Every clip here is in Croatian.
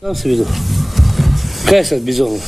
Da li si vidio? Kaj je sad bizon?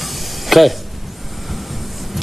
Kaj?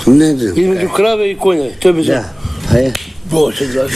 Ne znam. Između krave i konja, to je bizon. Da, pa je. Bože, dragi.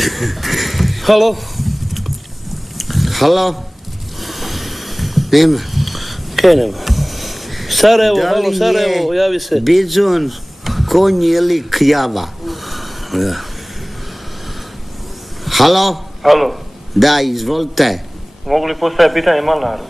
Halo? Halo? Nema. Kaj nema? Sarajevo, Da halo li Sarajevo, je javi se. bizon, konj ili kjava? Halo? Halo, Da, izvolite. mogu li postaviti pitanje Malnaru?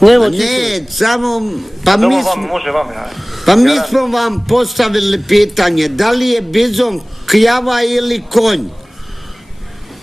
Pa ne, samo, pa Dobro, mi, vam, smo, može vam, ja. pa mi smo vam postavili pitanje, da li je bizon kjava ili konj?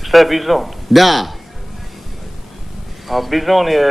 Šta je bizon? Da, A bizon je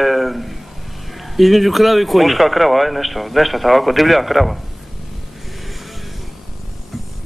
Između krave i konja. muška krava, aj nešto, nešto tako, divlja krava.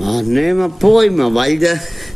a nema pojma, valjda.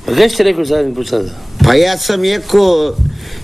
A gdje ste rekao zadnji put sada? Pa ja sam rekao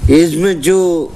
između,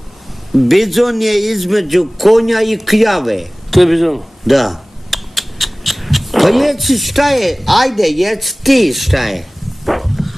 bizon je između konja i kjave. To je bizon. Da. Pa jeci šta je, ajde, jec ti šta je.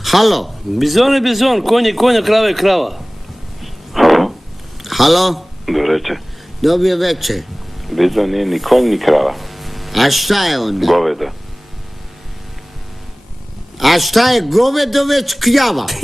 Halo, Bizon je bizon, konj je konja, krava je krava. Halo, halo, dobro večer. dobio veče. Bizon nije ni konj ni krava, A šta je onda? govedo. A šta je govedo već kjava?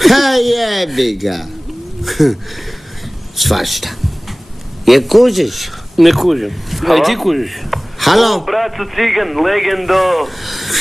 Ha jebi ga. Svašta. Je kužiš? Ne kužim. A i ti kužiš. Halo? Braco Cigan, legendo,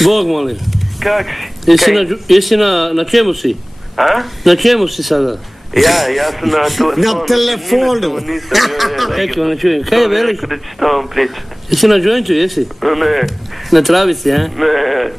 Bog molim. kak si? Jesi, na, jesi na, na čemu si? A? Na čemu si sada? Ja, ja sam na telefonu. Na telefonu. Nisam, ja, Čekaj, ne čujem. Kaj je veliš? Rekao da ću s tobom pričat. Jesi na jointu, jesi? Ne, Na travici, a? ne,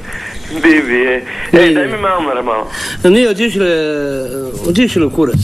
Bibi je. Ej, daj mi malo. A Nije otišle, otišle u kurac.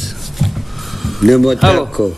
Nemo Halo. tako.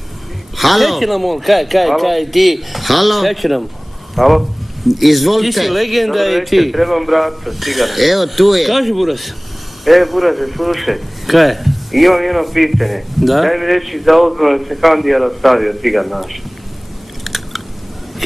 Kaj Halo? će nam on? Kaj, kaj, kaj ti? Halo? Kaj će nam? Halo? Ti si Izvolite. legenda i ti. trebam brata, Cigana. Evo tu je. Kaži Buras. E, Buraze, slušaj, Kaj? imam jedno pitanje. Da? Daj mi reći za odbranu se Handija rastavio, Cigan naš.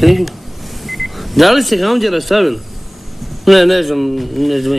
Kaj? Da li se Hamđa rastavili? Ne, ne znam, ne znam.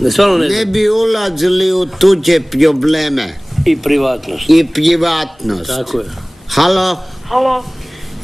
Ne, stvarno ne Ne znam. bi ulazili u tuđe probleme I privatnost. i privatnost. Tako je. Halo? Halo,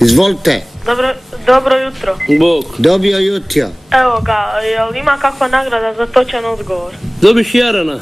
Izvolite. dobro, dobro jutro. Bog. Dobio jutro. Evo ga, jel ima kakva nagrada za točan odgovor? Dobiš Jarana.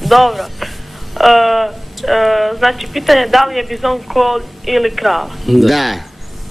Dobro. E, e, znači, pitanje je da li je bizon kol ili krava. Da.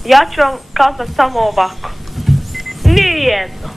Ja ću vam kazati samo ovako. Nijedno.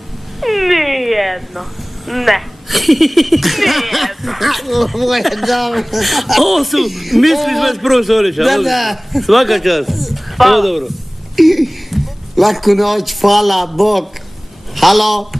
Nijedno. Ne. Ovo su misli 21. stoljeća. Da, da. Svaka čast. Ovo dobro. Laku noć, hvala, Bog. Halo?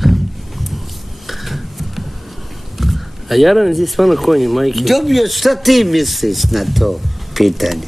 A Jaran je stvarno konji, majke. Dobio, šta ti misliš na to pitanje?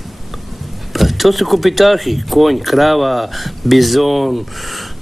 Pa to su kopitaši, konj, krava, bizon,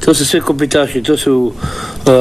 to su sve kopitaši, to su uh,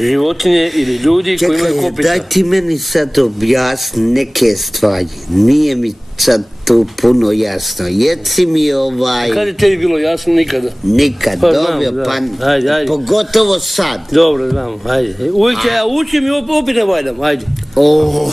životinje ili ljudi koji imaju Čekaj, kopita. daj ti meni sad objasni neke stvari. Nije mi sad tu puno jasno. Jeci mi ovaj... Kad je tebi bilo jasno, nikada. Nikad Pa znam, dobio, pa Ajde, ajde. pogotovo sad. Dobro, znam, ajde. Uvijek ja učim i op- opet ne vajdam, ajde. O,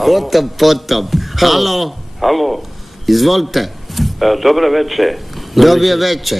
o tom potom. Halo, Halo, izvolite. e, dobro večer. Dobio veće.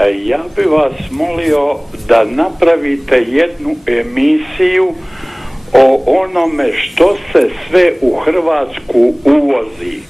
E, Ja bi vas molio da napravite jednu emisiju o onome što se sve u Hrvatsku uvozi,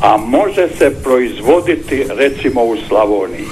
a može se proizvoditi recimo u Slavoniji.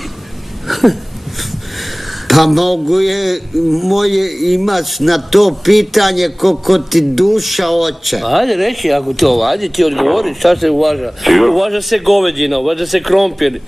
Pa mogu je, moje imaš na to pitanje koliko ti duša oće. Ajde reći, ako to, ajde ti odgovori šta se uvaža. Uvaža se govedina, uvaža se krompir,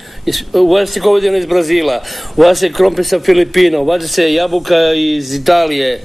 uvaža se govedina iz Brazila, uvaža se krompir sa Filipina, uvaža se jabuka iz Italije.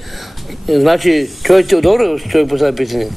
Znači, čovjek ti dobro čovjek postavlja pitanje.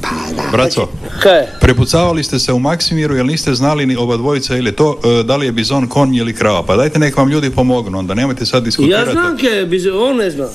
Braco, Kaj je? prepucavali ste se u Maksimiru jer niste znali ni oba dvojica ili to e, da li je bizon konj ili krava. Pa dajte nek vam ljudi pomognu, onda nemojte sad diskutirati. Ja znam kaj je, bizo- on ne zna.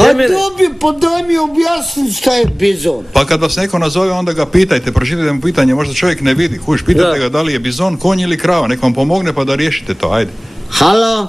A mene- dobio, pa daj mi objasni šta je bizon. Pa kad vas neko nazove, onda ga pitajte, pročitajte mu pitanje, možda čovjek ne vidi, kuš, pitajte Da. ga da li je bizon, konj ili krava, nek vam pomogne pa da riješite to, ajde. Halo?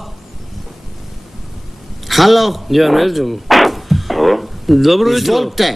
Halo? Ja ne znam. Dobro jutro. Izvolite.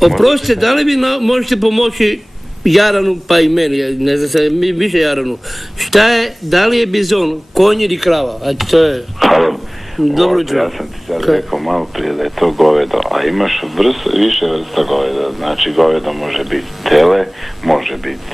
Oprostite, da li vi na- možete pomoći Jaranu pa i meni, ne znam se, mi više Jaranu. Šta je, da li je bizon, konj ili krava? A to je, Halo. dobro jutro. Ja sam ti sad Kaj? rekao malo prije da je to govedo, a imaš vrst, više vrsta goveda. Znači govedo može biti tele, može biti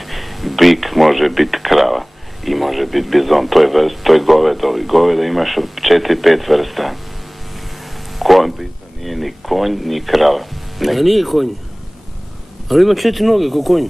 bik, može biti krava i može biti bizon. To je vrst, to je govedo. I govedo imaš četiri, pet vrsta. Konj ni konj, ni krava. Ne. A nije konj. Ali ima četiri noge ko konj.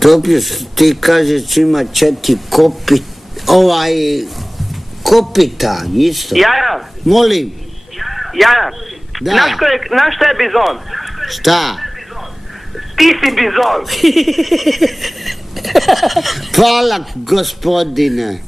Topio ti kažeš ima četiri kopi, ovaj, kopita, isto. Jaran, Molim, Jaran, Da. znaš, ko je, znaš šta je bizon? šta? Ti si bizon. Hvala gospodine.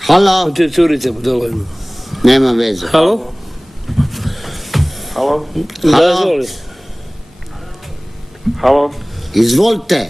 Halo, Te curice nema veze. Halo? Halo? Da, izvoli. Halo? Izvolite.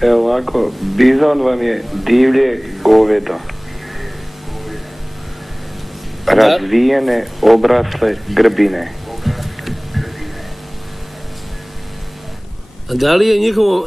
Evo ovako, bizon vam je divlje govedo. Razvijene, obrasle grbine. A da li je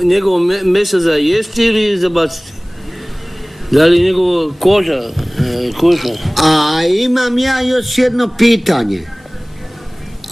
njegovo me- meso za jesti ili za baciti? Da li je njegovo koža, e, koža? A imam ja još jedno pitanje.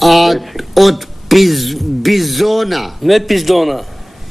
A od piz, bizona, Ne pizdona.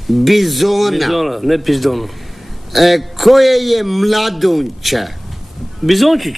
bizona, Bizona, ne pizdona. e, koje je mladunče? Bizončić.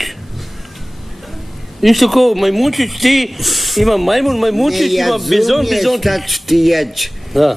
Isto ko majmunčić, ti ima majmun, majmunčić, ima bizon, bizončić. ću ti.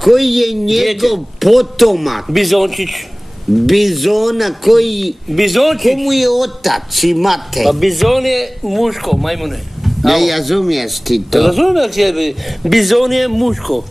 Koji je njegov potomak Bizončić. Bizona koji, Bizončić. komu je otac i mate? Pa bizon je muško, majmune. Ne razumiješ ti to. Razumijem se, bizon je muško.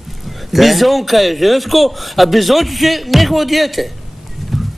Da. Bizonka je žensko, a bizončić je njegovo dijete.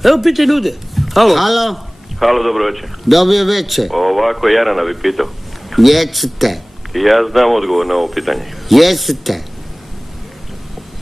Evo pitaj ljude. Halo. Halo, Halo, dobro večer. dobro večer. Ovako, Jarana bi pitao. Jecite, Ja znam odgovor na ovo pitanje. jesite.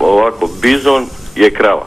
Ovako, bizon je krava.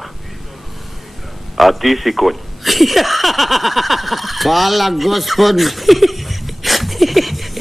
A ti si konj. Hvala gospodin.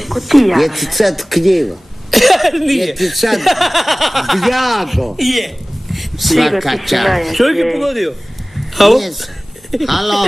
Ko ti ja? Je ti sad? Je Nije. ti sad blago? Je. Svaka čast. Čovjek je pogodio. Halo? Jes. Halo?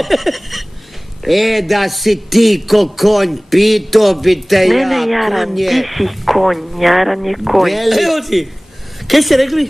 E, da si ti ko konj, pitao bi te Ne, ja, ne, Jaran, konj ti je si konj, Jaran je konj. veli- Evo ti. Kaj ste rekli?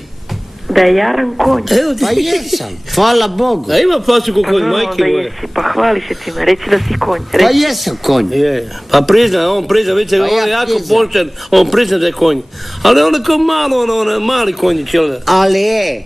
Da je Jaran konj. Evo ti. Pa jesam, hvala Bogu. A ima ko konj, majke moje. pa hvali se time, reci da si konj. Pa Reci. jesam konj. Je, pa prizna, on prizna, vidite, Pa on ja je jako pošten, on prizna da je konj. Ali on je kao malo, ono, ono, mali konjić, jel da? Ali e,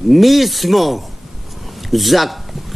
mi smo za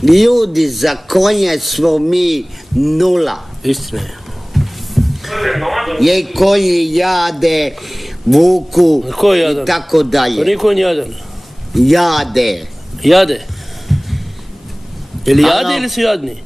ljudi, za konje smo mi nula. Istina je. Jej konji jade, vuku Ko je jadan? i tako Pa dalje. nije konj jadan. Jade. Jade. Ili jade ili su jadni?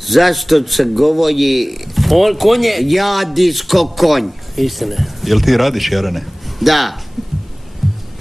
Zašto se govori On, konj je... jadisko konj? Istina je. Jel ti radiš, Jarane? Da,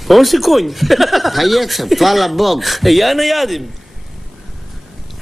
Pa on si konj. pa jesam, hvala Bogu. E, ja ne jadim.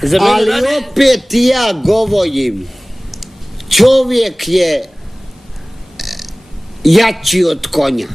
Za Ali rade... opet ja govorim, čovjek je jači od konja.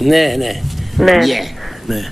Ne, ne, Ne, Je. ne.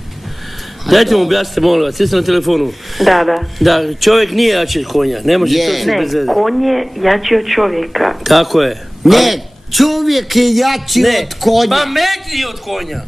Dajte mu objasnite, molim vas, jeste na telefonu. da, da. Da, čovjek nije jači od konja, ne može Je. to se bez Ne, veze. konj je jači od čovjeka. Tako je. Ne, čovjek je jači Ne, od konja. pametniji od konja.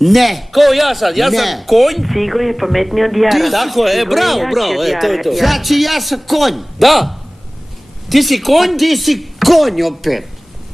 Ne, Kao ja sad, ja sam konj, Cigo je pametniji od Jarana. Tako je, e, bravo, jači bravo, e, to je to. Znači ja sam konj. da. Ti si konj? Konj, ti si konj opet.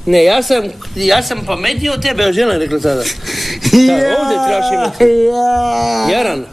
Ne, ja sam, ja sam pametniji od tebe, žena je rekla sada. ovdje trebaš imati. Ja. Jaran,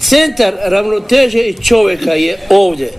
centar ravnoteže i čovjeka je ovdje.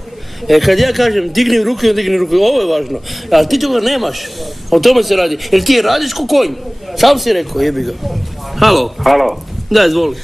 E, kad ja kažem digni ruku, ja digni ruku, ovo je važno. Ali ti toga nemaš. O tome se radi. Jer ti radiš ko konj. Sam si rekao, jebi ga. Halo, Halo? da, izvoli.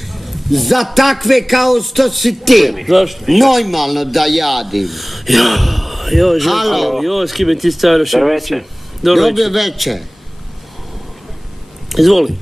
Za takve kao što si ti. Zašto? Normalno da jadim. Joj, Halo. Joj, s kime ti stavljaš? Dobro večer. Dobro Dobro večer. večer. Izvoli.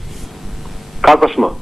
Kako smo?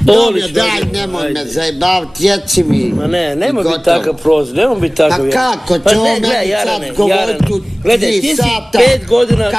Dobro, daj, nemoj ajde. me zajebavati, jeci mi. Ma ne, nemoj biti gotovo. takav prozor, nemoj biti takav. Pa kako Pa će on ne, meni gledaj, sad Jarane, Jarane, tu Gledaj, ti si pet godina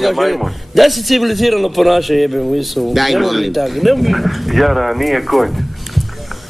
želi. majmun. Da se civilizirano ponaša jebem lisu. Daj, Nemoj molim. Nemoj biti. Jara nije konj.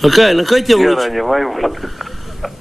A kaj, na kaj ti je vući? Jaran je majmun.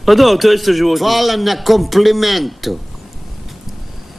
Pa dobro, to je isto životinje. Hvala na komplimentu.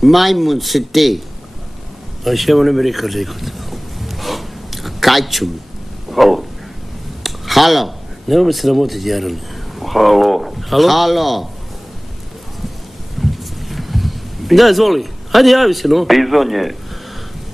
Majmun si ti. A še ne bi rekao rekao. Kaj ću mi? Halo. Halo, Nemoj me se namotiti, Jaran. Halo. Halo? halo. Da, izvoli. Hajde, javi se, no. Bizon je.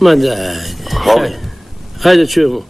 Ma daj. Halo. Hajde. Hajde, čujemo.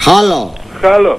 Halo, Halo,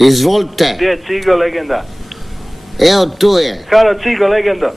izvolite. gdje je Cigo legenda? Evo tu je. Halo, Cigo legenda.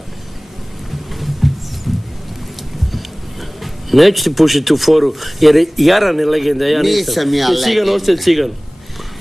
Neću ti pušiti tu foru, jer je Jaran je legenda, ja nisam. Nisam ja Jer Cigan legenda. ostaje cigan.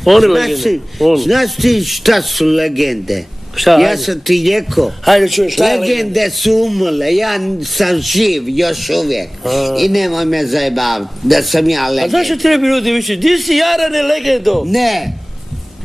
On je legenda. On. znaš ti šta su legende? Šta, Ja ajde. sam ti rekao. Hajde, čuješ, šta je legenda? Legende su umrle, ja sam živ još uvijek. I nemoj me zajebavati da sam ja A legenda. zašto treba ljudi više? Di si Jaran je legendo? Ne,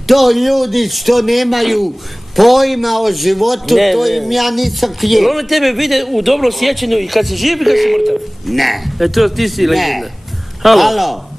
to ljudi što nemaju pojma o životu, Ne, to ne. im ja nisam kriv. oni tebe vide u dobrom sjećanju i kad si živ i kad si mrtav. Ne, E to ti si legenda. Halo, Halo,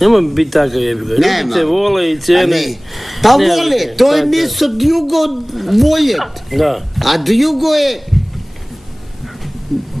nemoj biti takav jebi ga. Ljudi te vole i cijene. ne. Pa Ne, vole, ne, to da, je nisu drugo voljet. Da. A drugo je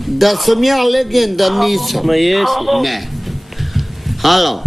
da sam ja legenda, nisam. Ma jesi. Ne. Halo,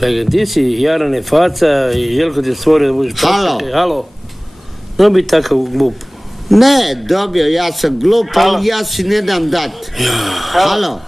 Legend, ti si Jaran je faca i Željko ti je stvorio da budeš Halo. Halo. Ne biti takav glup. ne, dobio, ja sam glup, ali ja si ne dam dat. Halo,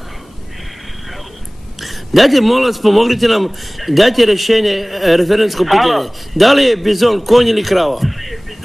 Dajte, molim vas, pomognite nam, dajte rješenje, e, referendumsko pitanje. Da li je bizon konj ili krava?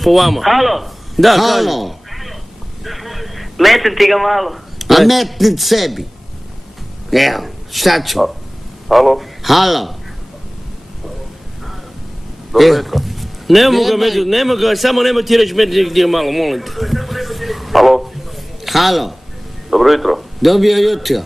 Po vama. Halo, Da, kaži. halo, metem ti ga malo. a metni sebi. Evo, šta ću? Halo. Halo, Dobro E. jutro. Nemo ga Nemoj. među, nemo ga, samo nemoj ti reći meni gdje malo, molim te. Halo. halo, Dobro jutro. dobio jutro.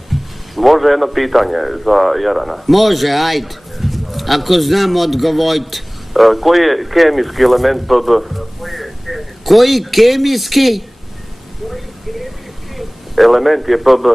Može jedno pitanje za Jarana. Može, ajde. Ako znam odgovoriti. E, koji je kemijski element PB? Koji kemijski? Element je PB.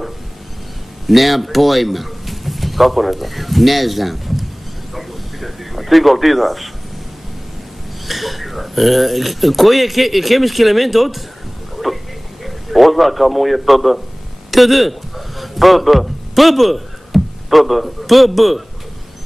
Nemam pojma, Kako ne znam? ne znam. Cigol ti znaš? E, koji je ke- kemijski element od? Oznaka mu je PB. TD, PB. PB, PB. PB,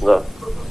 Da.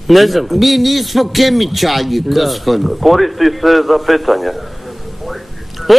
ne znam. Mi nismo kemičari, gospodin. Koristi se za pecanje.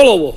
Olovo.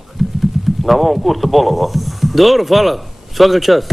Na mom kursu bolovo. Dobro, hvala. Svaka čast.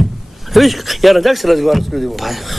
Viš, Jaran, tak se razgovara s ljudima.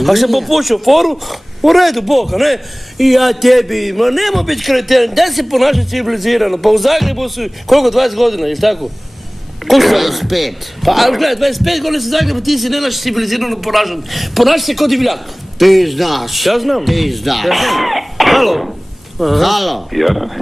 Ako sam popušao foru, u redu, Bog, a ne? I ja tebi, ma nemoj biti kreten, da se ponašati civilizirano. Pa u Zagrebu su, koliko, 20 godina, jel tako? Koliko su? 25. Pa, ali gledaj, 25 godina si u Zagrebu, ti si ne znaš civilizirano ponašati. Ponaši se kod divljak. Ti znaš. Ja znam. Ti znaš. Ja znam. Halo. Halo, Jarane,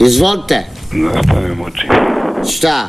izvolite. znaš šta me muči? Šta?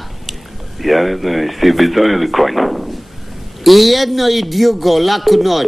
Ja ne znam, jesi ti bizon ili konj? I jedno i drugo, laku noć.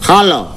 Halo.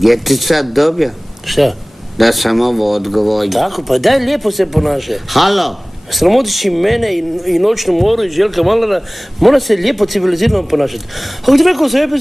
Je ti sad dobio? Šta? Da sam ovo odgovorio. Tako, pa daj lijepo se ponašaj. Halo. Sramotiš i mene i, i noćnu moru i Željka Malera, mora se lijepo civilizirano ponašati. Ako ti rekao se lijepo,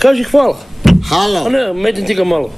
kaži hvala. A Halo. ne, metim ti ga malo.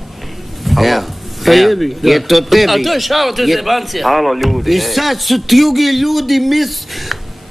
Evo. Pa jebi. Je to tebi? A to je šava, to je Je- zajebancija. Halo ljudi. I sad su drugi ljudi mis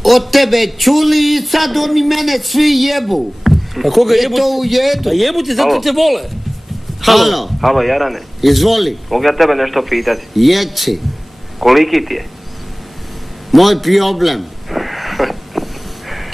od tebe čuli i sad oni mene svi jebu. A koga Je jebu? to u jedu? A jebu ti zato te vole. Halo. Halo Jarane. Izvoli. Mogu ja tebe nešto pitati? Jeci. Koliki ti je? Moj problem.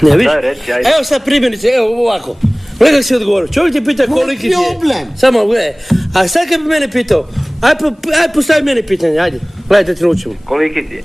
Ne, viš? Daj reci, ajde. Evo sad primjerice, evo ovako. Gledaj kako si odgovorio. Čovjek te pita koliki ti je. problem. Samo gledaj. A sad kad bi mene pitao, aj, po, aj postavi mene pitanje, ajde. Gledaj da ti naučimo. Koliki ti je?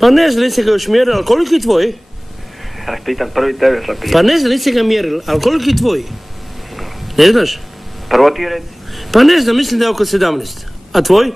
Pa ne znam, nisi ga još mjerila, ali koliki je tvoj? Ja pitam prvi tebe što pitam. Pa ne znam, nisi ga mjerila, ali koliki je tvoj? Ne znaš? Prvo ti reci. Pa ne znam, mislim da je oko 17. A tvoj?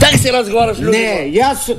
Tak se razgovaraš s ljudima. Ne, ja sam...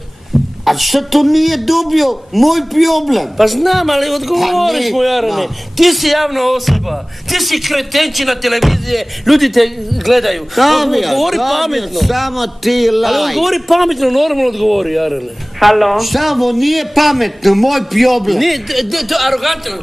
A što to nije dobio moj problem? Pa znam, ali Pa odgovoriš ne, mu, Jarane. Ti si javna osoba. Ti si kretenčina televizije. Ljudi te gledaju. Damija, Odgovori Damija, pametno. samo ti Ali laj. odgovori pametno, normalno odgovori, Jarane. Halo? Samo nije pametno, moj problem. Nije, to je arogantan.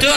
To je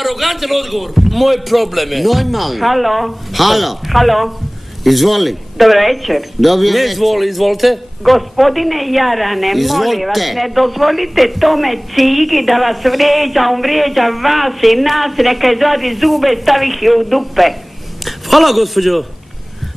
arogantan odgovor. Moj problem je. Normalno. Halo? Halo, Halo? Izvoli. Dobar večer. Dobio Ne već. izvoli, izvolite. Gospodine Jarane, molim vas, Izvolite. ne dozvolite tome cigi da vas vrijeđa, on vrijeđa vas i nas, neka izvadi zube, stavi ih u dupe. Hvala, gospođo.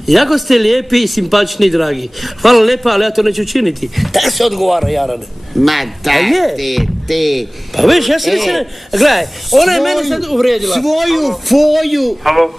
Jako ste lijepi i simpatični i dragi. Hvala lijepa, ali ja to neću učiniti. Da se odgovara, Jarane. Ma A je. daj ti, ti. Pa viš, ja sam E, mislim... Gledaj, ona je mene sad uvrijedila. Svoju foju Halo?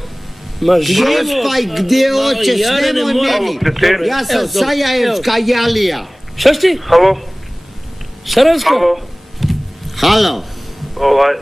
Ma živo. Žespaj gdje hoćeš, nemoj meni. Ja sam Sajajevska Jalija. Šta si ti? Halo? Saransko? Halo? Halo. Ovaj,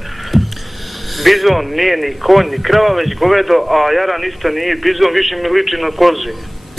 bizon nije ni konj, ni krava, već govedo, a jaran isto nije bizon, više mi liči na kozu.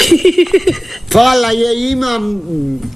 Hvala je imam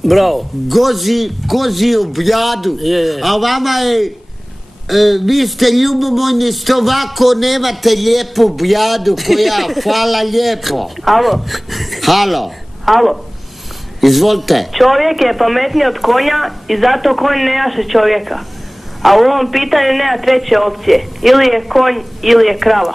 Bravo. gozi, koziju bljadu. Je, je. A vama je, e, vi ste ljubomojni što ovako nemate lijepu bljadu koja, hvala lijepo. Halo? Halo, Halo? izvolite. Čovjek je pametniji od konja i zato konj ne jaše čovjeka. A u ovom pitanju nema treće opcije. Ili je konj, ili je krava.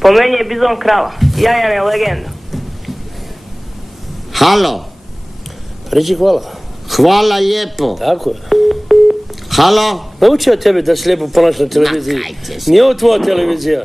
Po meni je bizon krava. Jajan je legenda. Halo, Reći hvala. hvala lijepo. Tako je. Halo, Naučio tebe da se lijepo ponaša na televiziji. Nije ovo tvoja televizija.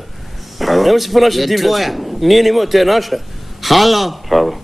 Halo? Nemoj se ponašati Je divljački. tvoja. Nije ni moja, to je naša. halo, Halo?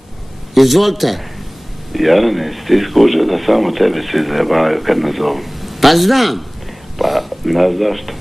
izvolite. Jarane, si ti skužio da samo tebe svi zajebavaju kad nazovu? Pa znam. Pa, znaš zašto?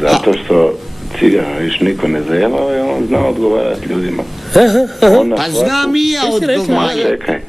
Zato što cigana viš niko ne zajebava i on zna odgovarati ljudima. Pa znam i ja Ti si rekao, Ma odgovaram. čekaj,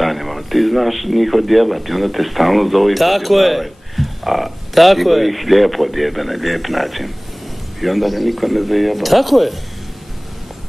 stani malo, ti znaš njih odjebati, onda te stalno zovu i Tako je. A Tako je. ih lijepo odjebe na lijep način. I onda ga niko ne zajeba. Tako je.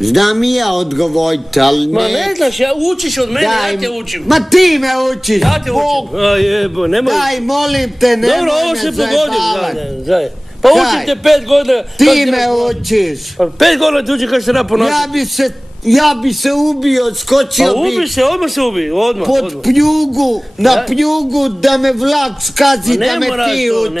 Znam i ja odgovoriti, ali Ma ne. ne znaš, ja učiš od mene, Daj, ja te učim. Ma ti me učiš. Ja te Bog, učim. A jebo, nemoj. Daj, molim te, nemoj Dobro, ovo se pogodio. daj. Pa učim te pet godina. Ti kako me učiš. Pa Pet godina ti učim kako se da Ja bi se, ja bi se ubio, skočio Pa ubi bi se, odmah se ubi, odmah, pod odmah. pljugu, na Ja- pljugu da me vlak skazi, da me ti to, ne,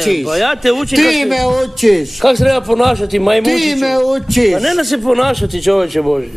učiš. pa ja te učim Ti se- me učiš. Kako se treba ponašati, majmunčiću? Ti me učiš. Pa ne da se ponašati, čovječe Boži.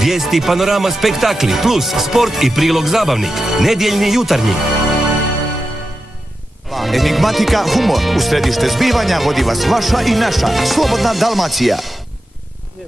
Vijesti Panorama Spektakli plus sport i prilog zabavnik. Nedjeljni jutarnji. Enigmatika humor. U središte zbivanja vodi vas vaša i naša slobodna Dalmacija.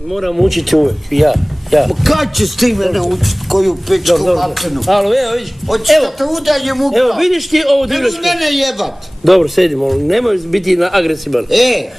Moram učiti uvijek, ja, ja. Kad ćeš ti mene učit koju pičku materinu? Alo, evo, vidiš. Hoćeš da te udaljem u evo, vidiš ti ovu Nemoj divljačku? mene jebat. Dobro, sedi, molim, nemoj biti na agresivan. E,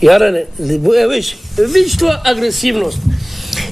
Jarane, evo vidiš, vidiš tvoja agresivnost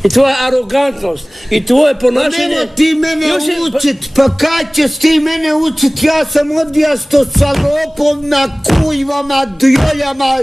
i tvoja arogantnost i tvoje ponašanje. nemoj ti mene je- učit, pa kad ćeš ti mene učit? Ja sam odjasto sa lopom na kujvama, djoljama.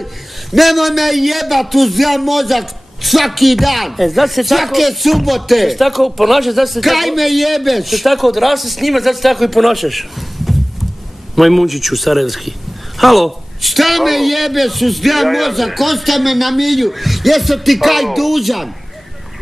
Nemoj me jebat uz ja mozak svaki dan. E, znači se tako- Svake subote. Se tako ponašaš, zato se Kaj tako, me jebeš? se tako odrasli s njima, zato se tako i ponašaš. Moj munčiću, Sarajevski. Halo? Šta me jebeš uz ja mozak? Osta me na milju. Jesam ti kaj dužan?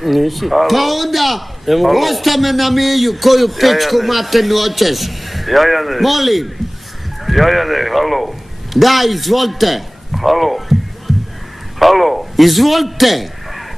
Nisi. Pa onda, Ne osta me na milju, koju pičku Jajane. maternu hoćeš. Jajane, Molim, Jajane, halo, da, izvolite. halo, halo, Izvolite,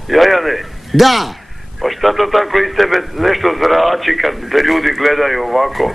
Jajane, da. pa šta to tako iz tebe nešto zrači kad te ljudi gledaju ovako,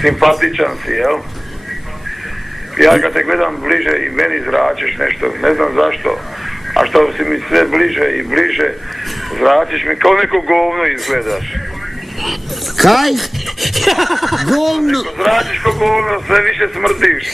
simpatičan si, jel? Ja kad te gledam bliže i meni zračiš nešto, ne znam zašto, a što si mi sve bliže i bliže, zračiš mi kao neko govno izgledaš. Kaj? Govno, Zračiš kao govno, sve više smrdiš.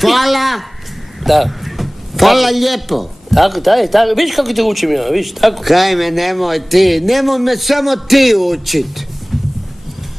hvala, Da. hvala lijepo. Tako, taj, tako, vidiš kako te učim ja, vidiš, tako. Kaj me nemoj ti, nemoj me samo ti učit.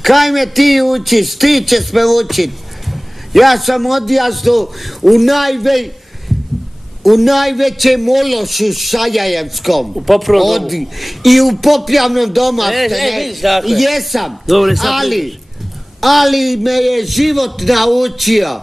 Kaj me ti učiš, ti ćeš me učit. Ja sam odjazdo u najvej, u najvećem ološu Šajajevskom. U popravnom domu. Odi- I u popljavnom domu. E, e, dakle. Jesam. Ali, ali me je život naučio.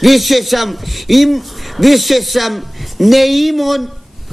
Više sam, im, više sam ne imao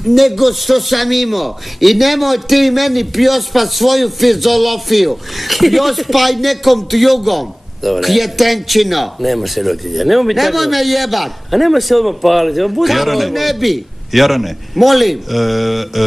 nego što sam imao. I nemoj ti meni pljospat svoju fizolofiju. Pljospaj nekom drugom. Dobro. Kjetenčino. Nema se roditelja, nemoj biti Nemoj tako- me jebat. A nemoj se odmah paliti, Kako ne bi? Jarane, Molim. e,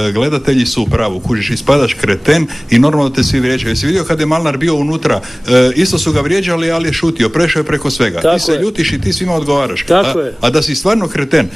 e, gledatelji su u pravu, kužiš, ispadaš kreten i normalno te svi vrijeđaju. Jesi vidio kad je Malnar bio unutra, e, isto su ga vrijeđali, ali je šutio, prešao je preko svega. Tako ti se je. ljutiš i ti svima odgovaraš. Tako a, je. a da si stvarno kreten, e,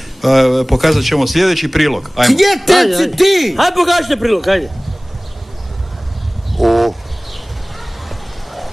pokazat ćemo sljedeći prilog. Ajmo. Gdje Ajde, te si ajde. ti? Hajde pokažite prilog, ajde. u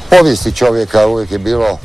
povijesti čovjeka uvijek je bilo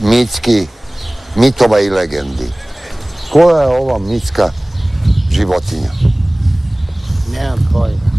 mitski, mitova i legendi. Koja je ova mitska životinja? Nemam pojma.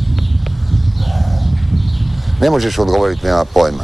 Ne možeš odgovoriti, nema pojma.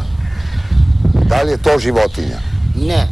Da li je to životinja? Ne,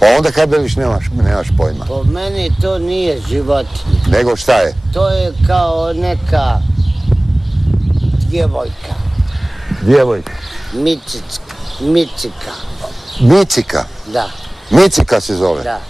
Pa onda kad veliš nemaš, nemaš pojma. po meni to nije životinja. Nego šta je? To je kao neka djevojka. Djevojka. Micicka. Micika. Micika. Da, Micika se zove. da.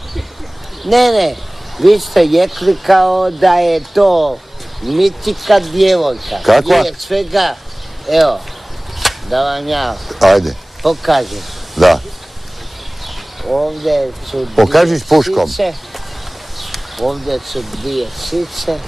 Ne, ne, vi ste jekli kao da je to Micika djevojka. Kakva? Prije svega, evo, da vam ja Ajde, pokažem. da. Ovdje su dvije Pokaži s puškom. sice. Ovdje su dvije sice.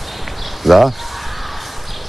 Da,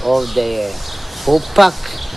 Ovdje je pupak.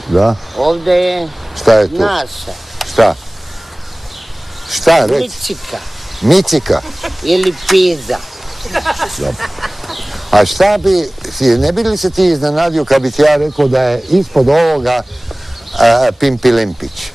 da. Ovdje je Šta je tu? nasa. Šta? Šta, reci? Micika Micika. ili pizza. A šta bi, ne bi li se ti iznenadio kad bi ti ja rekao da je ispod ovoga a, Pimpi Limpić?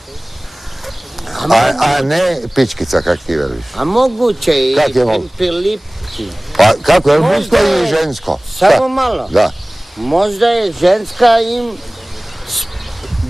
A, a ne pičkica kak ti veliš. A moguće i pimpilipki. Pa kako je muško ili žensko? Samo Šta? malo. Da. Možda je ženska im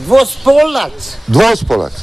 dvospolac. Dvospolac.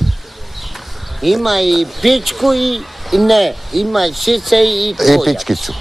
Ima i pičku i i ne. Ima i šice i I koljac. pičkicu.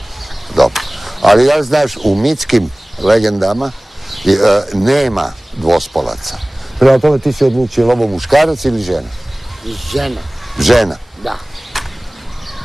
Dobro. Ali ja znaš, u mitskim legendama i, e, nema dvospolaca. Prema tome ti si odlučio ovo muškarac ili žena? Žena, Žena. da.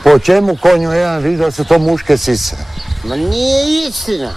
Po čemu konju jedan vidio da su to muške sise? Ma nije istina.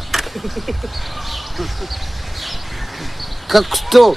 Kako to?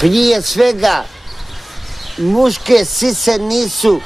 Prije svega, muške sise nisu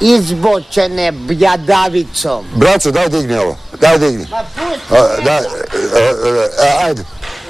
izbočene bjadavicom. Braco, daj digni ovo. Daj digni. Ma pusti A, daj, e, e, e, ajde.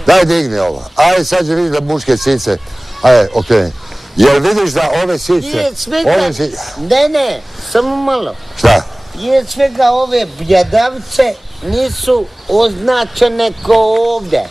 Daj digni ovo. Ajde, sad će vidjeti da muške sice. Ajde, okej. Jel vidiš da ove sice... Ove si... ne, ne, samo malo. Šta? Prije svega ove bljadavice nisu označene ko ovdje.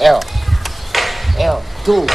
Evo, evo, tu,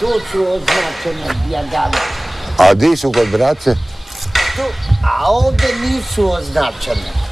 tu su označene bljadavice. A di su kod brace? Tu, a ovdje nisu označene.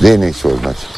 Di nisu označeni?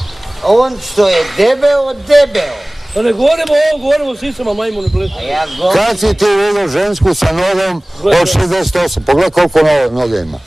On što je debeo, debeo. Pa ne govorimo o ovom, govorimo o sisama majmune bletu. A ja govorim, Kad si ti vidio žensku sa nogom od 68? Pogledaj koliko no- noge ima.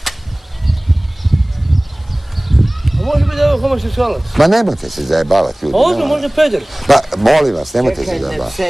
Može biti evo homoseksualac. Ma nemojte se zajebavati ljudi. A ovdje nemoj. može peder. Pa, molim vas, nemojte se čekaj, ne zajebavati.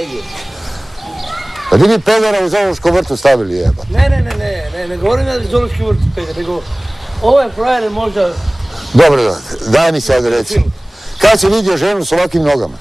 Pa di bi pedera u Zološko vrtu stavili jeba? Ne, ne, ne, ne, ne, ne govorim da je Zološki vrt peder, nego ovaj frajer je možda... Dobro, dobro, daj mi sad reci. Kad si vidio ženu s ovakvim nogama?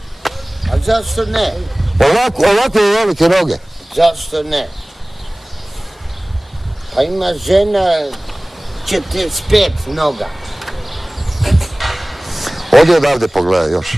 A zašto ne? Ovako, ovakve velike noge. Zašto ne? Pa ima žena 45 noga. Odi odavde pogledaj još.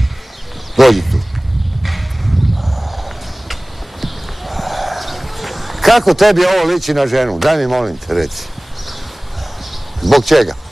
Dođi tu. Kako tebi ovo liči na ženu? Daj mi molim te reci. Zbog čega?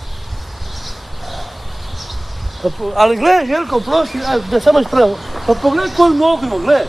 Pa ali gle, Željko, prosti, a, da samo ispravim. Pa pogledaj koju nogu ima, gle.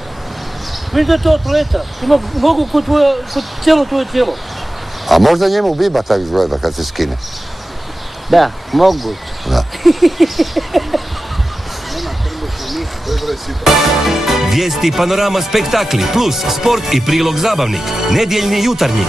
Vidiš da je to atleta. Ima nogu kod, tvoja, kod cijelo tvoje tijelo. A možda njemu biba tak izgleda kad se skine. Da, moguće. Da. Vijesti panorama spektakli plus sport i prilog zabavnik. Nedjeljni jutarnji.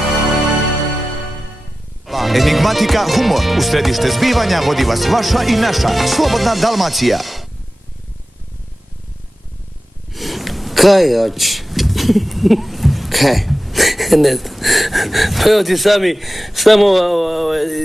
Enigmatika Humor. U središte zbivanja vodi vas vaša i naša Slobodna Dalmacija. Kaj hoć? Kaj? ne znam. Pa evo ti sami, samo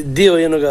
dio jednog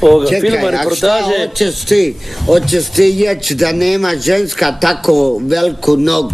ovoga filma, reportaže. Čekaj, a šta hoćeš ti? Hoćeš ti ječ da nema ženska tako veliku nogu?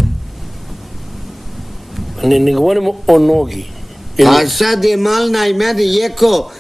Ne, ne govorimo o nogi. A sad je Malna i meni jeko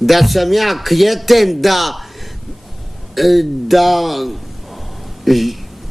da sam ja kjeten da e, da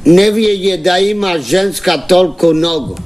ne vjeje da ima ženska toliko nogu.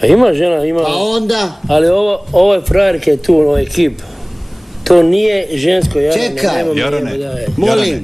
Pa ima žena, ima. Pa onda? Ali ovo, ovo je frajerka je tu, ovo je ekip. To nije žensko, ja Čekaj. Jarane, daje. Jarane,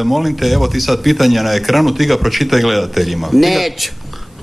e, molim te, evo ti sad pitanje na ekranu, ti ga pročitaj gledateljima. Neću.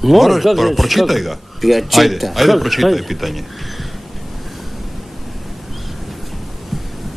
Moram, Moraš, kako pro- neću, pročitaj ga. Pročitaj. Ajde, ajde Kako? pročitaj Ajde. pitanje.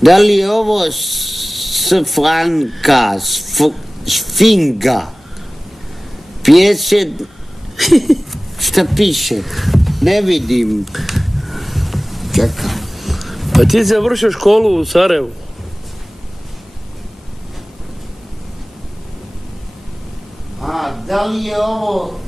Da li je ovo sfanka, sf- sfinga? Pjese... Šta piše? Ne vidim. Čekaj. Pa ti si završio školu u Sarajevu. A, da li je ovo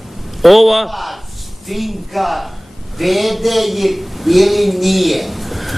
Ova, sfinka pede ili nije?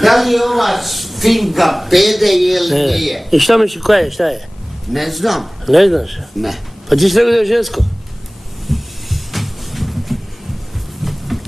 Da li je ova sfinka pede ili ne. nije? I šta misliš, koja je, šta je? Ne znam. Ne znaš? Ne. Pa ti si rekao da je žensko.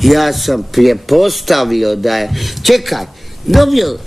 Ja sam pretpostavio da je... Čekaj, dobio,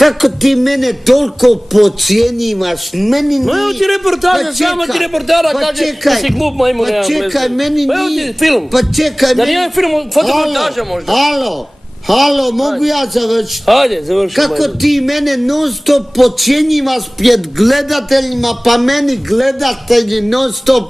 kako ti mene toliko pocijenjivaš? Meni nije... Ma evo ti reportaža, sama ti reportara pa kaže čekaj, da si glup majmun, Pa čekaj, veze. meni Pa evo ti film. Pa čekaj, Da meni... nije film, Halo, možda. Halo, halo, mogu ja završiti? Ajde, završi. Kako ti mene non stop pocijenjivaš pred gledateljima, pa meni gledatelji non stop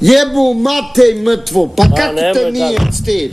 jebu mate i mrtvo. Pa kako te nije stid?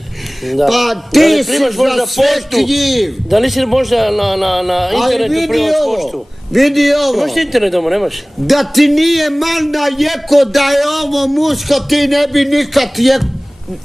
Pa ti si za sve kriv. Da li si možda na, na, na internetu primaš poštu? vidi ovo. Imaš internet doma, nemaš? Da ti nije mana jeko da je ovo muško, ti ne bi nikad je,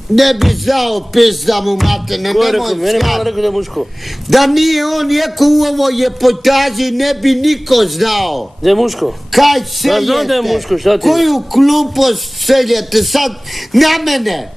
ne bi znao pizda mu mate, ne, Ko je nemoj rekao? Je da je muško. Da nije on jeko u ovoj reportaži, ne bi niko znao. Da je muško? Kaj seljete? da je muško, šta ti? Koju glupost seljete sad na mene?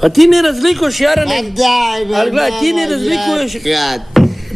Pa ti ne razlikuješ Jarane. Ma daj me, Ali gledaj, ti ne razlikuješ... jakat.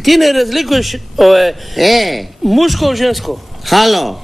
Ti ne razlikuješ ove, E, muško od žensko. halo,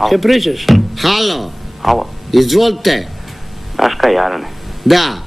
Kaj pričaš? halo, Alo, izvolite. znaš kaj Jarane? Da,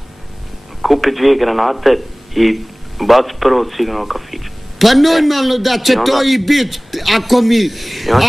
Kupi dvije granate i baci prvo cigano u kafić. pa normalno da će onda- to i bit, ako mi,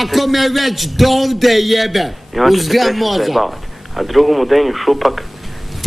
ako me već dovde jebe, I on će uz gram moza. A drugom u denju šupak,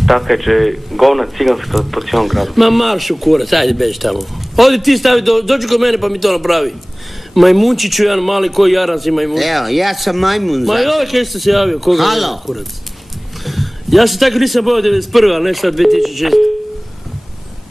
taka će govna ciganska po cijelom gradu. Ma maršu kurac, ajde bež tamo. Odi ti stavi, do, dođi kod mene pa mi to napravi. Majmunčiću jedan mali koji jaran si majmun. Evo, ja sam majmun Ma i ovaj kaj ste se javio, koga Halo. nema, kurac. Ja se tako nisam bojao 91. ali ne sad 2006.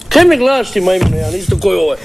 Kaj me gledaš ti majmune, ja isto koji ovaj?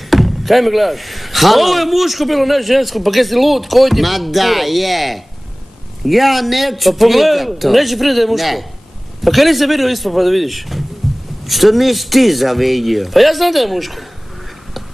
Kaj me gledaš? Halo. Ovo je muško bilo, ne žensko, pa kaj si lud, koji ti... Ma da, je. Ja neću Pa pridat to. neće pridat da je muško. Ne. Pa kaj nisi vidio ispod pa da vidiš? Što nisi ti zavidio? Pa ja znam da je muško.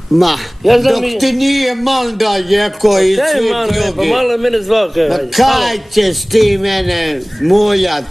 Ma, Ja dok mi- ti nije Manda jeko i Kaj svi je malo, pa drugi. malo je mene zvao, kaj Ma kaj ćeš ti mene muljat?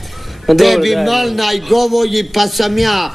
Tebi. Malna i govori pa sam ja.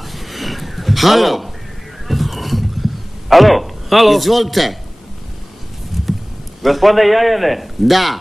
Halo, Alo, Halo, izvolite. gospodine Jajane, Da,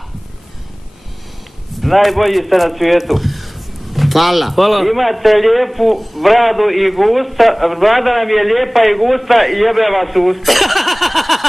najbolji ste na svijetu. hvala. hvala. Imate lijepu bradu i gusta, brada nam je lijepa i gusta i jebe vas usta.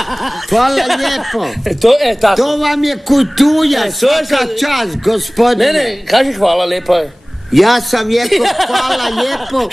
Hvala lijepo. E, to, e, tako. To vam je kultura, E, to je svaka čast, gospodine. Ne, ne, kaži hvala, lijepa je. Ja sam rekao hvala lijepo.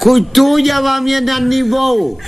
Kultura vam je na nivou.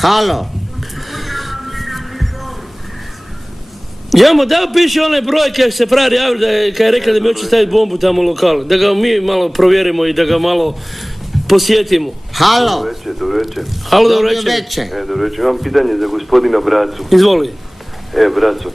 Halo. Ja mu dao piše onaj broj kaj se frajer javio da je, je rekla da mi hoće staviti bombu tamo u lokal. Da ga mi malo provjerimo i da ga malo posjetimo. Halo. Večer, dobro večer. Halo, dobro Dobro večer. večer. E, dobro večer. Imam pitanje za gospodina Bracu. Izvoli. E, Braco,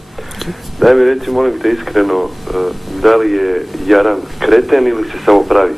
daj mi reci, molim te iskreno, e, da li je Jaran kreten ili se samo pravi?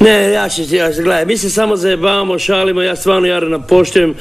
Ne, ja ću ti, ja ću, gledaj, mi se samo zajebavamo, šalimo, ja stvarno Jarana poštujem,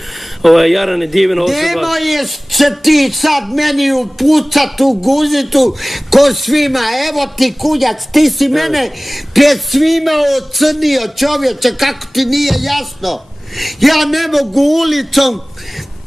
ovaj, Jaran je divna osoba. Nemoj je se ti sad meni upucat u guzitu ko svima, evo ti kunjac, ti si mene pred svima ocrnio čovječe, kako ti nije jasno. Ja ne mogu ulicom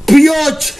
pjoć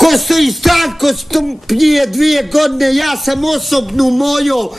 ko stoji stan, ko sto- pije dvije godine, ja sam osobnu moju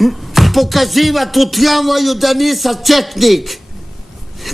m, pokazivat u tramvaju da nisam četnik.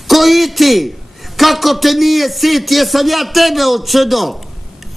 Ko i ti? Kako te nije sit, jesam ja tebe ocrno?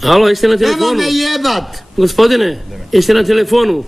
Alo, jeste na Nemo telefonu? me jebat. Gospodine, jeste na telefonu?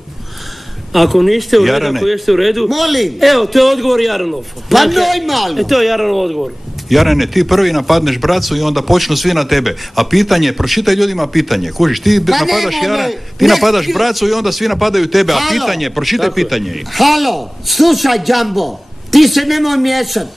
Ako niste u redu, Jarane. ako jeste u redu... Molim. Evo, to je odgovor Jaranov. Pa Dakle, normalno. E, to je Jaranov odgovor. Jarane, ti prvi napadneš bracu i onda počnu svi na tebe. A pitanje, pročitaj ljudima pitanje. Kužiš, ti Pa napadaš Jara, me, ti ne- napadaš bracu i onda svi napadaju tebe. A Halo. pitanje, pročitaj Tako je. pitanje. Halo, slušaj Džambo, ti se nemoj miješat.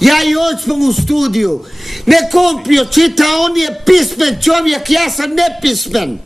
Ja i on smo u studiju. Nek on čita, on je pismen čovjek, ja sam nepismen.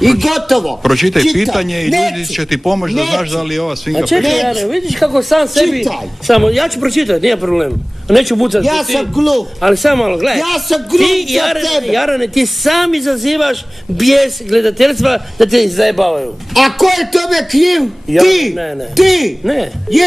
I gotovo. Pročitaj Čitaj. pitanje i ljudi će ti pomoći da znaš da li je ova svinga. Jare, vidiš kako sam sebi... Čitaj. Samo, ja ću pročitati, nije problem. Neću bucati. Ja ti- sam glup. Ali samo malo, gledaj. Ja sam glup Ti, za Jarane, tebe. Jarane, ti sam izazivaš bijes gledateljstva da te zajebavaju. A ko je tome kriv? Ja- ti, ne, ne. ti. Ne. Je,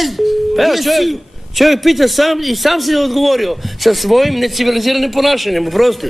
Pa evo, jesi- čovjek, čovjek pita sam i sam si odgovorio sa svojim neciviliziranim ponašanjem, oprosti.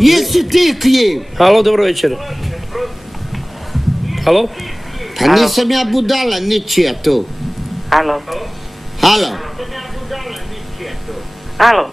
Jesi ti kriv? Halo, dobro večer. Halo? Pa nisam ja budala ničija tu. Alo, Halo, alo,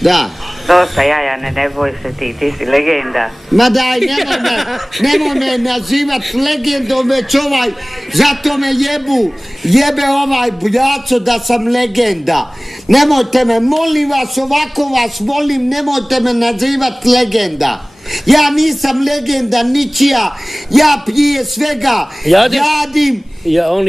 da. dosta jaja, ne, ne boj se ti, ti si legenda. Ma daj, nemoj me, nemoj me nazivat legendom, već ovaj, zato me jebu, jebe ovaj buljaco da sam legenda. Nemojte me, molim vas, ovako vas molim, nemojte me nazivat legenda. Ja nisam legenda ničija, ja prije svega Jadiš? jadim, Ja, on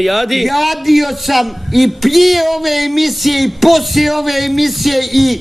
jadi? jadio sam i prije ove emisije i poslije ove emisije i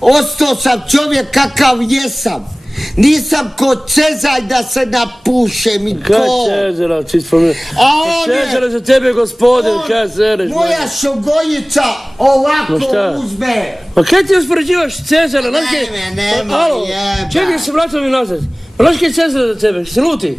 ostao sam čovjek kakav jesam. Nisam ko Cezaj da se napušem i Kaj ko... Cezara, ti spomenuo? A on je- Cezara za tebe, gospodin, kaj sereš? Moja šogojica ovako Ma uzme. Pa kaj ti uspoređivaš Cezara? znaš kaj- Nemoj, nemoj, Pa, jeba. Čekaj se vraćam mi nazad. Pa znaš kaj je Cezara za tebe? Se luti?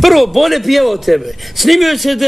Prvo, bolje pjeva od tebe. Snimio je CD.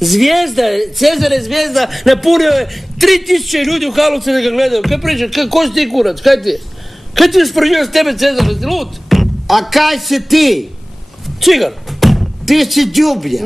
Zvijezda je, Cezar je zvijezda, napunio je 3000 ljudi u Karlovcu da ga gledaju. Kaj pričaš, kaj, ko si ti kurac, kaj ti je? Kaj ti uspoređivaš tebe Cezar, si lud? A kaj si ti? Cigar. Ti si džublje.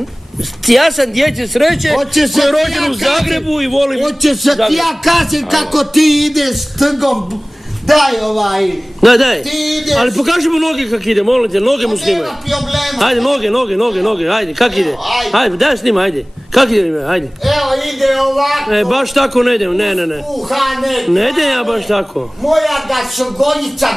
Ja sam dječje sreće Hoće se koji je rođen ja u Zagrebu i volim Hoće se ti ja kažem kako ti ideš s trgom. Daj ovaj. Daj, daj. Ti ideš. Ali pokaži mu noge kak ide, molim te, noge mu snimaj. Nema problema. Ajde, noge, noge, noge, noge, ajde, kak ide? ajde. Ajde, daj snima, ajde. Kak ide, ime, ajde. Evo ide ovako. E, baš tako ne idem, ne, ne, ne. Uhane. Ne idem ja baš tako. Moja ga šogojica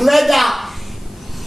gleda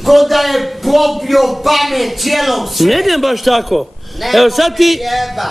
ko da je pobio pamet cijelom svijetu. Ne idem baš tako. Evo sad ti,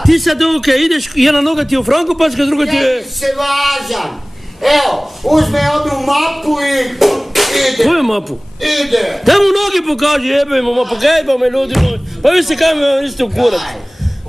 ti sad ovoke ideš, jedna noga ti je u Frankopanska, druga ti je... Ne se važan. Evo, uzme onu mapu i ide. Koju mapu? Ide. Daj mu noge pokaži, jebajmo, ma pa jebamo me ljudi moji. Pa vi ste kaj me niste u kurac.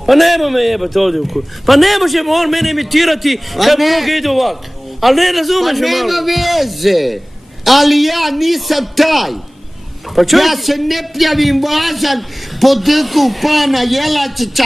Pa nema me jebat ovdje u kurac. Pa ne može on mene imitirati Pa kad mu noge idu ovak. Ali ne Pa razumeš me nema malo. veze. Ali ja nisam taj. Pa Ja se ne pljavim važan po drku pana Jelačića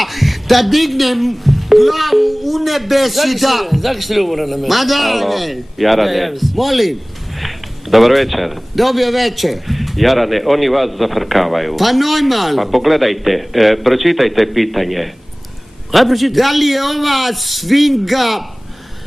da dignem glavu u nebesi da... zaki ste ljuboran na mene. Ma da ne. Jarane, Molim, dobar večer. dobio večer. Jarane, oni vas zafrkavaju. Pa normalno. Pa pogledajte, e, pročitajte pitanje. Aj pročitaj. Da li je ova svinga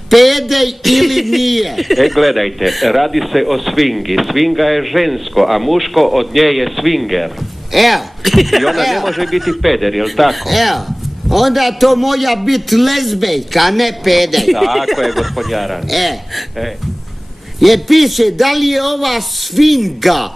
pedej ili nije? E, gledajte, radi se o svingi. Svinga je žensko, a muško od nje je swinger. Evo, I ona ne može biti peder, jel tako? evo. Onda to moja bit lezbejka, a ne pedej. Tako je, gospod Jaran. E, E, je piše da li je ova svinga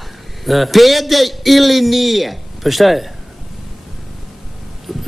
E. pedej ili nije. Pa šta je?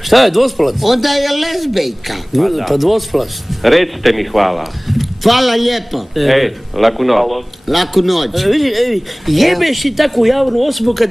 Šta je, dvospolac? Onda je lezbejka. Pa dvospolac. recite mi hvala. Hvala lijepo. E, laku noć. Laku noć. E, vidi, e, jebeš ti takvu javnu osobu kad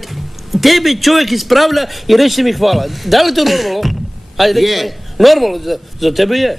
tebe čovjek ispravlja i reći mi hvala. Da li to normalno? Ajde, Je. Normalno, za, za tebe je.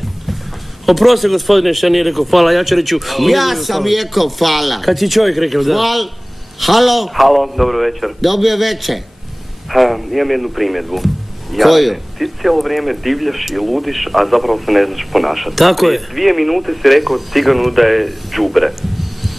Oprosti gospodine što nije rekao hvala, ja ću reći... Ja sam rekao hvala. Kad ti čovjek rekao da. Hval, halo, Halo, dobro večer. dobro večer. Ha, imam jednu primjedbu. Koju? ti cijelo vrijeme divljaš i ludiš, a zapravo se ne znaš ponašati. Tako je. Dvije minute si rekao ciganu da je džubre.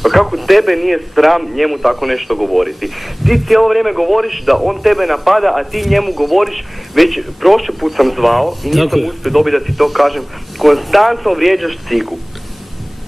Pa kako tebe nije sram njemu tako nešto govoriti? Ti cijelo vrijeme govoriš da on tebe napada, a ti njemu govoriš, već prošli put sam zvao i nisam Tako je. uspio dobiti da ti to kažem, konstantno vrijeđaš cigu.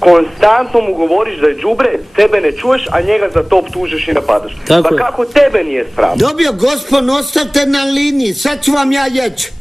Konstantno mu govoriš da je džubre, tebe ne čuješ, a njega za to optužiš i napadaš. Tako pa je. kako tebe nije sram? Dobio gospod, ostavite na liniji, sad ću vam ja reći.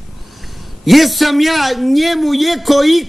Jesam ja njemu rekao i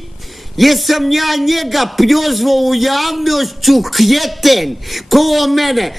Jesam ja njega pljozvao u javnošću kjeten, ko mene.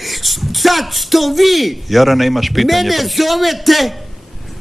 Sad što vi Jarane, imaš pitanje. mene zovete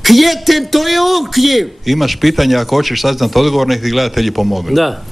kjeten, to je on kriv. Imaš pitanje, ako hoćeš saznat odgovor, nek ti gledatelji pomognu. Da.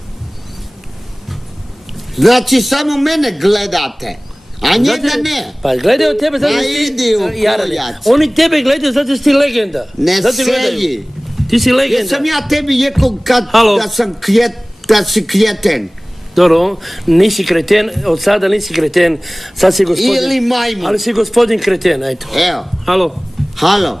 Znači samo mene gledate, a njega Zato- ne. Pa gledaju tebe zato što ti- idi u Jarane, koljac. Oni tebe gledaju zato što si ti legenda. Ne Zato gledaju. Ti si legenda. Jesam ja tebi rekao kad da sam kjet, da si kjeten. Dobro, nisi kreten, od sada nisi kreten, sad si gospodin. Ili majmun. Ali si gospodin kreten, eto. Evo. Halo. Halo,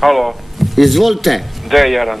Halo, izvolite. gdje je Jaran?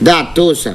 Da, tu sam.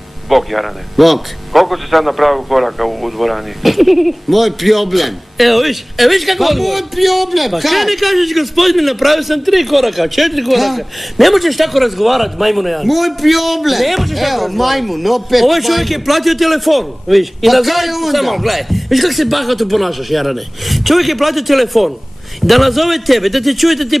Bog Jarane. Bog. Koliko si sad napravio koraka u, u dvorani? Moj problem. Evo, viš, evo viš kako Pa odgovor. moj problem, Pa kaj ne kažeš gospodine, napravio sam tri koraka, četiri koraka. Ne možeš tako razgovarat, majmune Jan. Moj problem. Ne možeš tako Evo, razgovarat. majmun, opet Ovaj čovjek majmun. je platio telefon, viš. I Pa kaj onda? Samo, gledaj, viš kako se bahato ponašaš, Jarane. Čovjek je platio telefon. Da nazove tebe, da te čuje, da te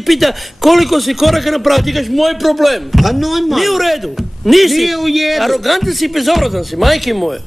pita koliko si koraka napravio, ti kažeš moj problem. Pa normalno. Nije u redu. Nisi. Nije u redu. Arogantan si i bezobrazan si, majke moje.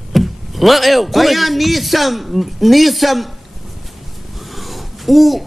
Ma, evo, Pa ja nisam, nisam u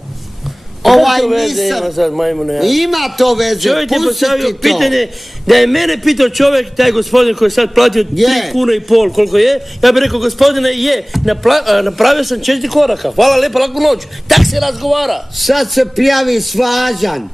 ovaj to veze nisam. ima sad, majmune, ja? Ima to veze, Čovjek ti je postavio to. pitanje da je mene pitao čovjek, taj gospodin koji je sad platio Je. 3 kune i pol, koliko je, ja bih rekao gospodine je, napla- napravio sam četiri koraka, hvala lijepa, laku noć, tak se razgovara. Sad se prijavi svažan.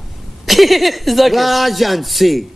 Lažan si.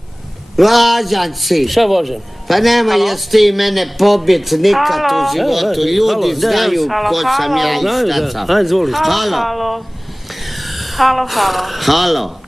Lažan si. Šta važan? Pa nema jes ti mene pobit nikad Halo. u životu. Ljudi halo, znaju halo, ko sam ja i šta sam. Halo. Halo. Halo, halo. Halo.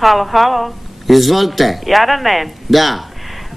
Halo, halo. Izvolite. Jarane, Da.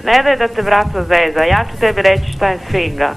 ne daj da te braco zeza. Ja ću tebi reći šta je sfinga.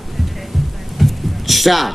Šta?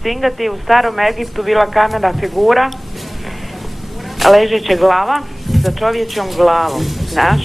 Sfinga ti je u starom Egiptu bila kamena figura, ležeće glava sa čovječom glavom, znaš?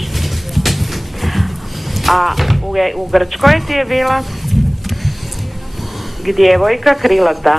A u, u Grčkoj ti je bila djevojka krilata.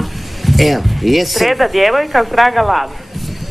Evo, jesam. Sreda djevojka, straga lav.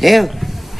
Evo,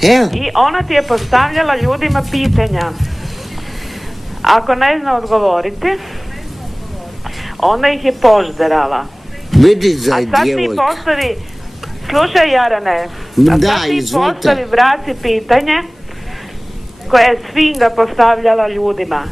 evo. I ona ti je postavljala ljudima pitanja. Ako ne zna odgovoriti, onda ih je požderala. Vidi za A sad ti djevojka. postavi, slušaj Jarane, a Da, sad ti izvolite. postavi braci pitanje koje je Sfinga postavljala ljudima.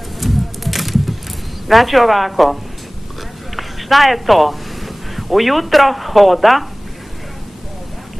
Znači ovako, šta je to? Ujutro hoda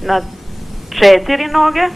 na četiri noge,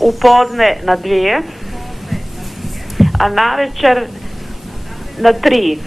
u podne na dvije, a navečer na tri.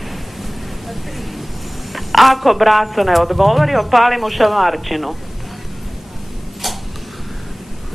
Ako braco ne odgovori, opali mu šamarčinu.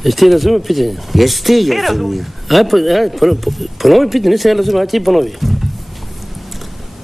Jesi ti razumio pitanje? Jesi ti razumio? Aj, ponovi pitanje, nisam ja razumio, aj ti ponovi.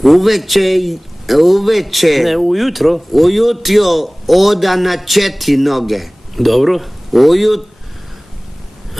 Uveče, i- uveče. Ne, ujutro. Ujutro oda na četiri noge. Dobro. Ujut...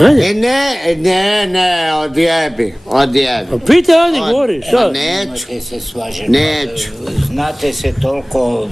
E ne, ne, ne, odjebi, odjebi. Pa pitaj, ajde, govori, šta? Neću. Neću. Znate se toliko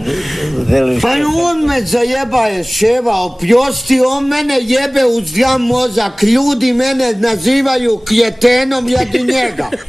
velište. Pa on me zajebaje ševa, oprosti, on mene jebe u zdrav mozak, ljudi mene nazivaju kjetenom radi njega.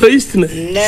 Pa istina.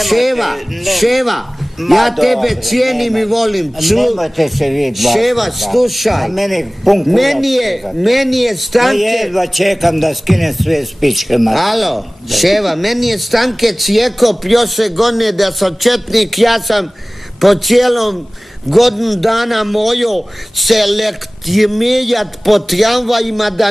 Ševa, Ševa, Ma ja dobro, tebe cijenim i volim. Ču- Nemojte se vi dva Ševa, slušaj. Meni Meni je, meni je stanke... jedva čekam da skinem sve spičke. Alo, Ševa, meni je stanke cijeko prošle godine da sam četnik, ja sam po cijelom godinu dana mojo se lektimirati po tramvajima da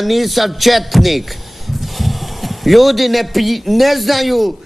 nisam četnik. Ljudi ne, ne znaju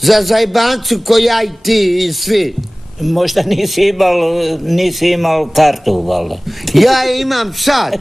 za zajbancu ko ja i ti i svi. Možda nisi imao, nisi imao kartu, valjda. Ja je imam sad.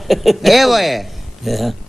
Evo je. Ja.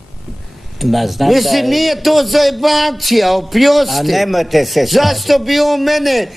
Ma, znam da Mislim, je- nije to zajebancija, oprosti. A nemojte se Zašto bi on mene,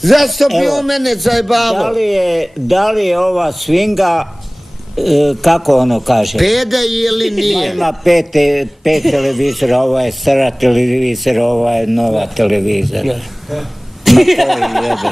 zašto bi on mene Da zajebavao? li je, da li je ova svinga, e, kako ono kaže? Pede ili nije? Ima pet, pet televizora, ovo je stara televizor, ovo je nova televizor. Ma koji jebe.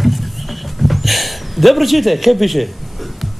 Dobro čitaj, kaj piše?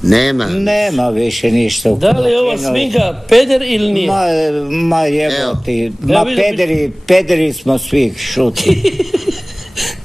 Nema. Nema više ništa. Da li je ova svinga peder ili nije? Ma, ma jebo ti, ma pederi, pederi smo svi šuti.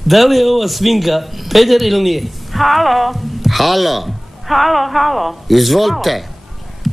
Da li je ova svinga peder ili nije? Halo, Halo, halo, halo. izvolite.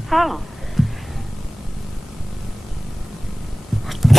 Halo.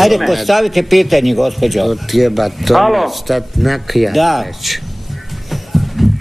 Ajde, postavite pitanje, gospođo. To treba to stat nakrija. Da. već.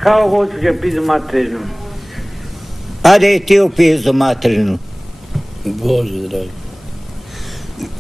Kao gospođa pizdu materinu. Ajde i ti u pizdu materinu. Bože dragi.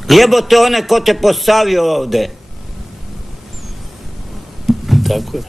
Jebote one ko te postavio ovde. Tako je.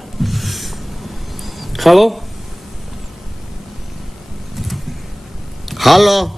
Halo? Halo,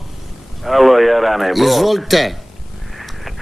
Alo, Jarane, izvolite.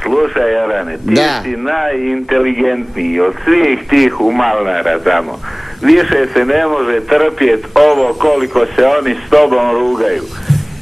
Slušaj, Jarane, ti Da. si najinteligentniji od svih tih umalnara tamo. Više se ne može trpjet ovo koliko se oni s tobom rugaju.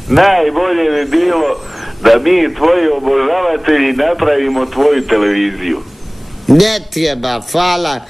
Najbolje bi bilo da mi, tvoji obožavatelji, napravimo tvoju televiziju. Ne treba, hvala.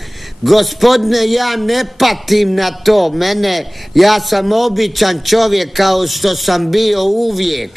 Gospodine, ja ne patim na to. Mene, ja sam običan čovjek kao što sam bio uvijek.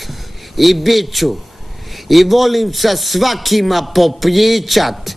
I bit ću. I volim sa svakima popričat.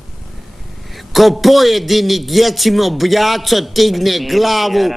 Ko pojedini, recimo, braco tigne glavu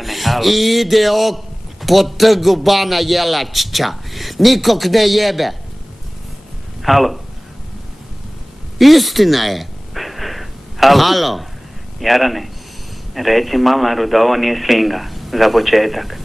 i ide ok po trgu Bana Jelačića. Nikog ne jebe. Halo, Istina je. halo. Halo. Jarane, reci Malnaru da ovo nije svinga, za početak.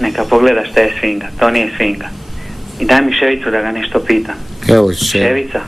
Neka pogleda šta je svinga, to nije svinga. I daj mi ševicu da ga nešto pitam. Evo se. Ševica,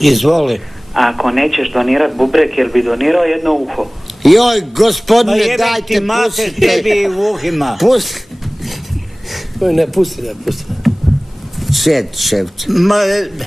Izvoli. ako nećeš donirat bubrek, jel bi donirao jedno uho? Joj, gospodine, jebe ti dajte, mater pustite. tebi u uhima. Pusti. Oj, ne, pusti da, pusti. Sjed, ševče. Ma,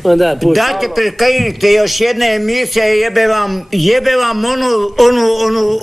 Ma da, pusti. dajte prekinite još jedna emisija i jebe vam, jebe vam onu, onu, onu,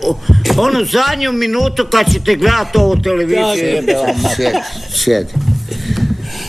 onu zadnju minutu kad ćete gledati ovu televiziju. Sjed, sjed.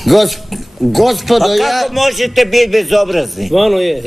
Gos, gospodo, Pa ja... kako možete biti bezobrazni? Stvarno je.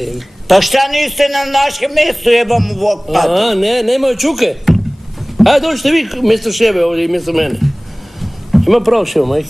Pa šta niste na našem mjestu jebam u vok patu? A, ne, nemaju čuke. Ajde, dođite vi mjesto ševe ovdje i mjesto mene. Ima pravo ševo, majke.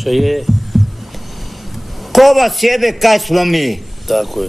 Šta je? Ko vas jebe kaj smo mi? Tako je.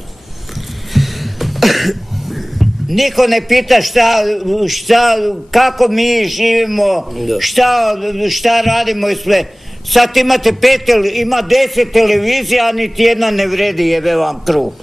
Niko ne pita šta, šta, kako mi živimo, Da. šta, šta radimo i sve. Sad imate pet, ima deset televizija, a niti jedna ne vredi jebe vam kruh.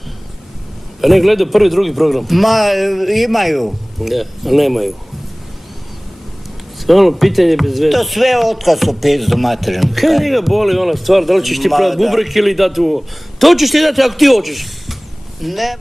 Pa ne gledaju prvi, drugi program. Ma, imaju. Da, a nemaju. Stvarno, pitanje bez veze. To sve otkaz u pizdu materinu. Kaj njega boli ona stvar, da li ćeš ti praviti bubrek ili dati u... To ćeš ti dati ako ti hoćeš. Ne,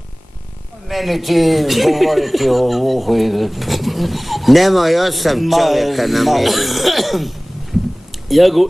meni ti govoriti o uhu i... Nemoj osam Ma, čovjeka na ma. miru. Ja go...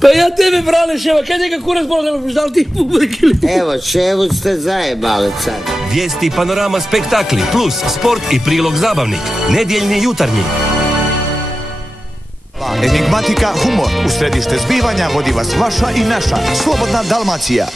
Pa ja tebe brale ševa, kaj njega kurac boli da me da li ti bubrek ili... Evo, ševu ste zajebali sad. Vijesti Panorama Spektakli plus sport i prilog zabavnik. Nedjeljni jutarnji. Enigmatika humor. U središte zbivanja vodi vas vaša i naša. Slobodna Dalmacija.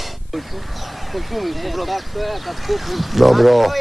Dobro,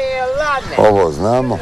ovo znamo.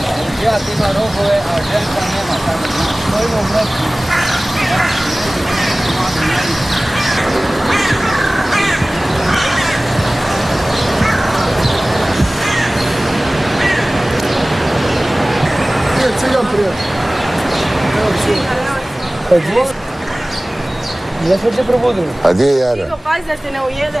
Ja sam se probudili. A gdje je Jara? Pazi da te ne ujede.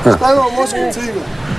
Šta imamo Moskvu cigu? Ovu komadu.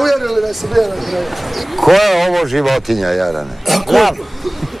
Uvjerili da se bija na kraju. Ko je ovo životinja, Jarane? Lav.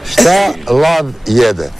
Šta lav jede?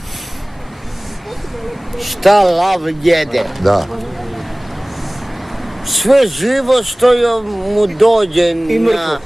šta lav jede? Da. Sve živo što mu dođe na,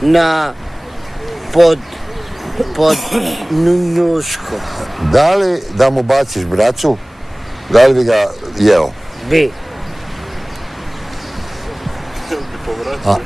na pod, pod njuško. Da li da mu baciš bracu? Da li bi ga jeo? Bi. A,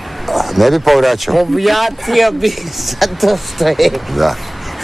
ne bi povraćao? Povratio bi zato što je, Da.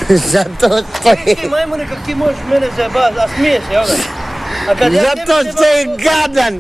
zato što je, Ti majmune kak ti možeš mene zajebati, a smiješ, jel da? A kad ja zato što je gadan.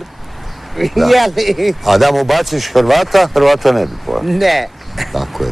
Da. Jeli? A da mu baciš Hrvata, Hrvata ne bi pojao. Ne. Tako je.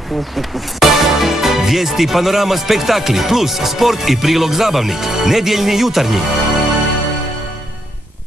Vijesti Panorama Spektakli plus sport i prilog zabavnik. Nedjeljni jutarnji.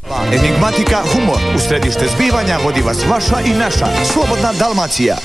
Enigmatika humor. U središte zbivanja vodi vas vaša i naša Slobodna Dalmacija.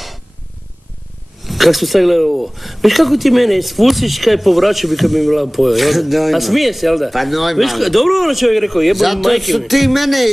Kako smo sad gledali ovo? Viš kako ti mene spustiš kaj povraćao bi kad bi mi lav pojao, jel? A smije se, jel da? Pa normalno. Viš, dobro ono čovjek rekao, jebo Zato majke su mi. ti mene...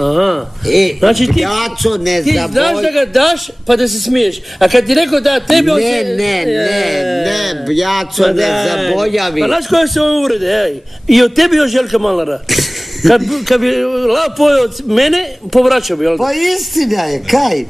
Aha. E, Znači ti, braco, ne ti zaboj- znaš da ga daš pa da se smiješ. A kad ti rekao da tebi on Ne, se... ne, ne, ne, braco, ne zabojavi. Pa znaš koje su ove uvrede, ej? I od tebi još Željka Malara. Kad, kad bi lav pojao od mene, povraćao bi, jel? Pa istina je, kaj?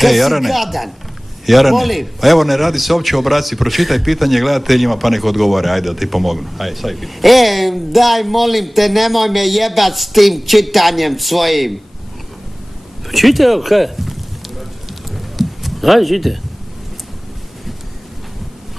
Kad E, si Jarane. gadan. Jarane, Molim. pa evo ne radi se uopće o braci, pročitaj pitanje gledateljima pa nek odgovore, ajde da ti pomognu. Ajde, pitaj. E, daj, molim te, nemoj me jebat s tim čitanjem svojim. Čitaj, evo, kaj? Ajde, čitaj.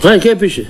Ajde, kaj piše?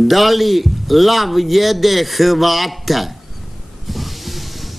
Da li lav jede Hrvate?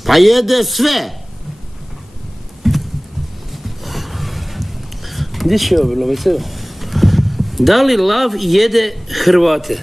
Pa jede sve. Gdje će ovo bilo, veselo? Da li lav jede Hrvate?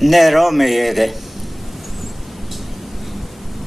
Ne, Rome jede.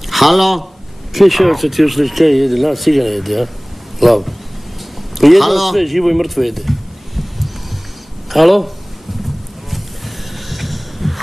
Halo? Kaj će ovo ti još reći, kaj jede? Lav sigurno jede, a? Lav. Jede sve, živo i mrtvo jede. Halo?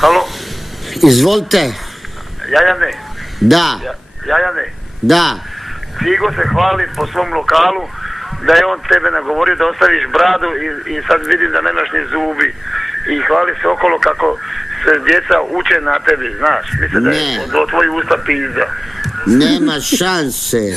Halo, Izvolite. Jajane, Da, ja, Jajane, da. Figo se hvali po svom lokalu da je on tebe nagovorio da ostaviš bradu i, i sad vidim da nemaš ni zubi. I hvali se okolo kako se djeca uče na tebi, znaš. Misle da je do tvojih usta pizda. Nema šanse.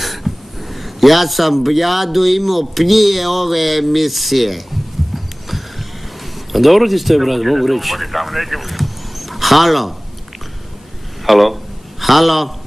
Ja sam bradu imao prije ove emisije. A dobro ti stoje, brat, mogu reći. Halo, Halo? halo,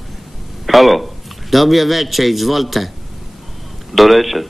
Halo? dobio večer, izvolite. Dobro večer.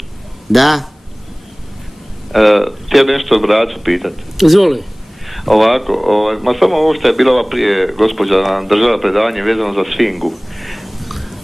Da? E, htio nešto braću pitati. Izvoli. Ovako, ovaj, ma samo ovo što je bila ova prije gospođa nam držala predavanje vezano za svingu.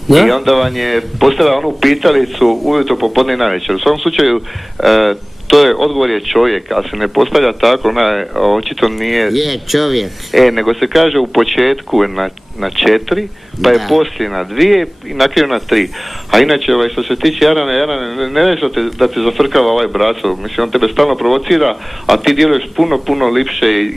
Da? I onda vam je postavila onu pitalicu ujutro, popodne i navečer. U svom slučaju, e, to je odgovor je čovjek, ali se ne postavlja tako, ona je, očito nije... Je, čovjek. E, nego se kaže u početku je na, na četiri, pa je Da. poslije na dvije i na kraju na tri. A inače, ovaj, što se tiče Jarana, Jarane, ne, ne da te, da te zafrkava ovaj braco, mislim, on tebe stalno provocira, a ti djeluješ puno, puno lipše i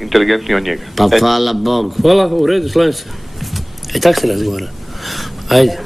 inteligentnije od njega. Pa E, hvala Bogu. Hvala, u redu, slavim se. E, tak se razgovara. Ajde.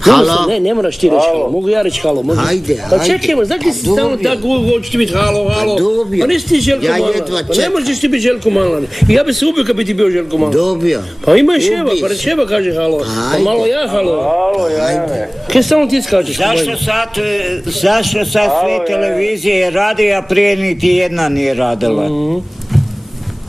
Halo? Ne, ne moraš ti reći halo, mogu ja reći halo. Mogu. Ajde, Pa ajde. čekaj, ma zakaj si Pa stalno tako hoćeš ti biti halo, halo. Pa dobio. Pa nisi ti Željko Ja Malan. jedva Pa ne čekam. možeš ti biti Željko Malan. I ja bi se ubio kad bi ti bio Željko Malan. Dobio. Pa ima i Ševa, pa. Ševa kaže halo. Pa Ajde. malo ja halo. Halo, Jajane. Kaj stalno ti skačeš? Zašto sad, e, zašto sad sve televizije radi, a prije niti jedna nije radila? Mhm.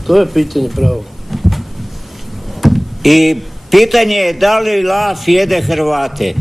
To je pitanje pravo. I pitanje je da li lav jede Hrvate?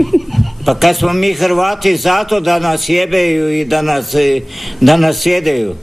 Pa kad smo mi Hrvati zato da nas jebeju i da nas, e, da nas jedeju.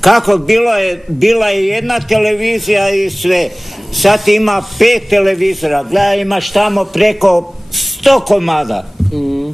Kako bilo je, bila je jedna televizija i sve. Sad ima pet televizora. Gledaj, imaš tamo preko sto komada. Mhm.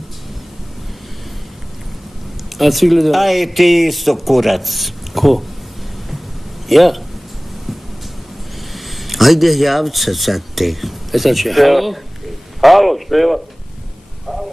A svi gledaju. A i ti isto kurac. Ko? Ja? Ajde, javit se sad ti. E sad će, halo? Halo, Števa.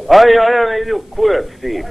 Aj, Jajane, idi u kurac ti.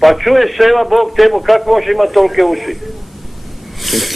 Pa čuješ Ševa, Bog temu, kako može imati tolike uši?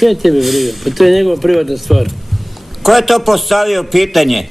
Je tebe briga? Pa to je njegova privatna stvar. Ko je to postavio pitanje?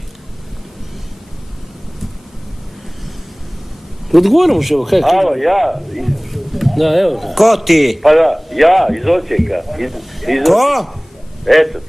Odgovorim mu Ševo, kaj? Halo, ja. Da, evo. Ko ti? Pa da, ja, iz Osijeka. Iz, iz Ko? Eto.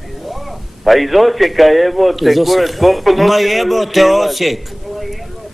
Pa iz Osijeka jebote, Iz kurac, koliko Ma jebote? Osijek.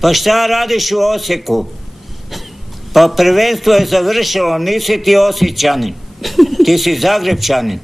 Pa šta radiš u Osijeku? Pa prvenstvo je završilo, nisi ti Osjećanin. Ti si Zagrebčanin.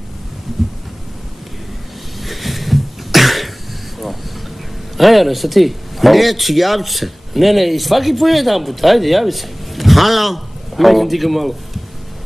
A Jarane, sa ti? Neću, javi se. Ne, ne, i svaki po jedan put, ajde, javi se. Halo? Metim ti ga malo.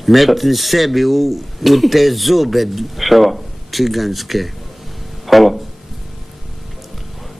Metni sebi u, u te zube Ševa, čiganske. Halo.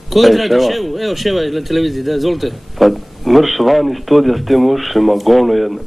Koga Ej, traži Ševa. Ševu? Evo Ševa je na televiziji, da, izvolite. Pa mrš van iz studija s tim ušima, govno jedno.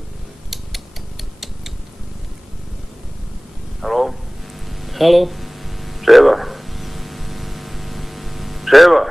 Halo? Halo? Ševa? Ševa?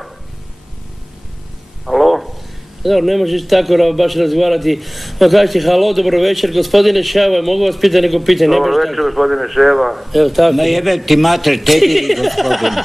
Halo? Dobro, ne možeš tako baš razgovarati. Pa kažete, halo, dobro večer, gospodine Ševa, mogu vas pitati neko pitanje? Ne Dobro večer, gospodine Ševa. tako. Evo tako. Ma jebe ti mater, tebi gospodine.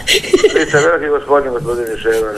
Vi ste veliki gospodin, gospodine Ševa.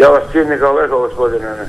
Ja vas cijenim kao veliko gospodine. Ne?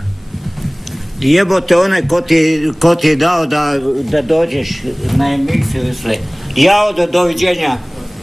Jebote onaj ko ti, ko ti je dao da, da dođeš na emisiju i sve. Jao do doviđenja.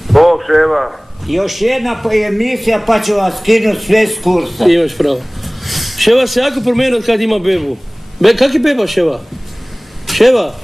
Bog Ševa. Još jedna pa emisija pa ću vas skinuti sve s kursa. Imaš pravo. Ševa se jako promijenio od kad ima bebu. Be, kak je beba Ševa? Ševa?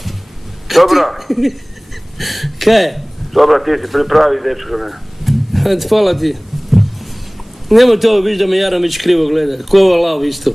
Dobra, Kaj je? dobra, ti si pripravi, dečko. Ne? Hvala ti. Nemoj to viš da me Jaramić krivo gleda. Ko je ova lav isto?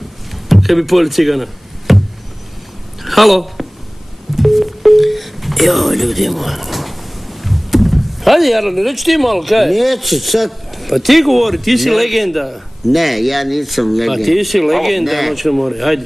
Kad bi poli cigana. Halo? Jo, ljudi moji. Hajde Jarane, reći ti malo, kaj je? Neću sad. Pa ti govori, ti si Ne. legenda. Ne, ja nisam Pa legenda. ti si legenda Ne. Noćne more, hajde.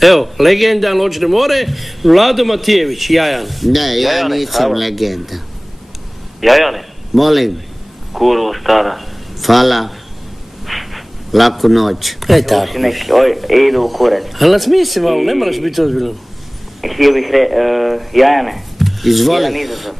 Evo, legenda Noćne more, Vlado Matijević, Jajan. Ne, ja Jajane, nisam legenda. Jajane, Molim, kurvo stara. hvala. Laku noć. E tako. Oj, idu u kurac. Ali nasmij se malo, ne moraš biti ozbiljan. Htio bih re, e, Jajane, Izvoli. jedan izazov.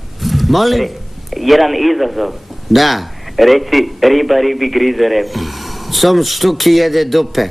Molim? Jedan izazov. Da. Reci, riba ribi grize rep. Sam štuki jede dupe.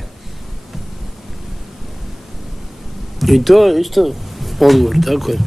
I to je isto odgovor, tako je.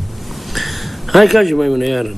Hajde kaži majmune Jaran.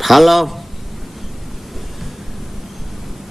Halo?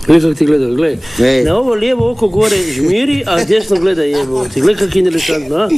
Gledaj kako ti gleda, gledaj. Ej. Na ovo lijevo oko gore žmiri, a desno gleda jebo. Ti gledaj kako je interesantno, a?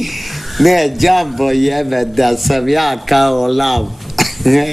Ne, džambo jebe da sam ja kao lav.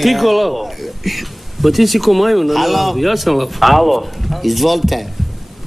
Ti ko lav? Pa ti si ko majmun. Ja sam lav. Alo, Izvolite.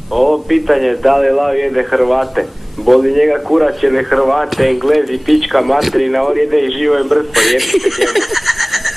Ovo pitanje da li lav jede Hrvate? Boli njega kurac jede Hrvate, Englezi, pička, materina, on jede i živo je mrtvo, jebite njemu.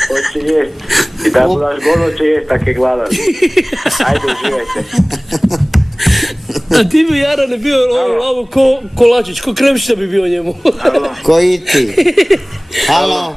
Hoće jest. I da mu daš govno će jest, tak je gladan. Ajde, uživajte. A ti bi Jarane bio ovo lavu ko kolačić, ko kremšta bi bio njemu. Koji ti? Halo?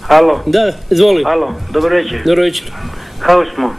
Halo, Da, izvoli. halo, dobro večer. Dobro večer. Kako smo?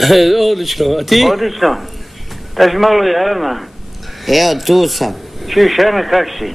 E, Odlično, a ti? Odlično. Daš malo Jarana. Evo, tu sam. Čuješ Jarana kak si?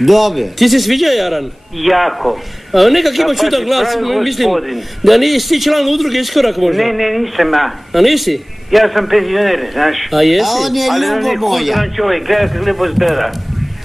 Dobro. Ti se sviđa Jaran? Jako. A nekak ima Da, čudan glas, mislim gospodin. da nisi ti član udruge Iskorak možda. Ne, ne, nisam ja. A nisi? Ja sam penzioner, znaš. A jesi? A on je Ali on ljubo je moja. čovjek, gledaj kako lijepo zbera.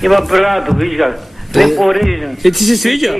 Ima bradu, viš ga. Lijepo režen. E ti se sviđa?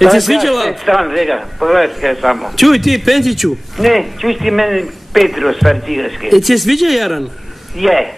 E ti sviđala? gledaj, Stan, vega, pogledaj kaj samo. Čuj ti, Penziću, Ne, čuš ti mene Petro stvar cigarske. e ti se sviđa Jaran? Je.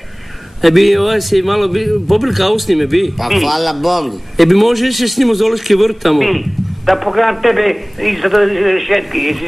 E bi ovaj si malo bi, pobrkao s njime bi. Pa hvala Bogu. E bi može ići s njim u Zološki vrt tamo. Bi. Da pogledam tebe iza do šetke, jesi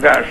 znaš.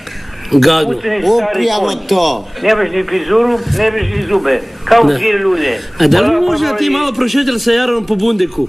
Puceni stari Upravo konj. to. Nemaš ni frizuru, nemaš ni zube. Kao Da. svi ljude. A da li pomalo ti malo prošetali sa Jaranom po bundeku?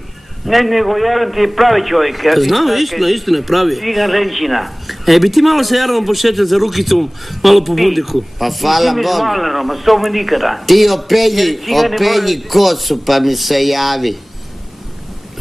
Ne, nego Jaran ti je pravi čovjek. Ja ti Znam, kažem, istina, istina je pravi. Cigan Renčina. E bi ti malo sa Jaranom prošetali za rukicom, malo po bundeku. Pa hvala Ti mi s Bogu. A s tobom nikada. Ti opelji, opelji kosu pa mi se javi.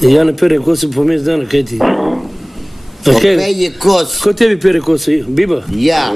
E, Ja ne perem kosu po mjesec dana, kaj ti? A kaj? Opelji kosu. Ko tebi pere kosu? Biba? Ja.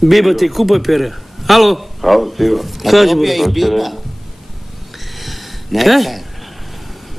Biba ti kupaj pere. Halo? Halo, Cigo. A Kaži i biba. Neka.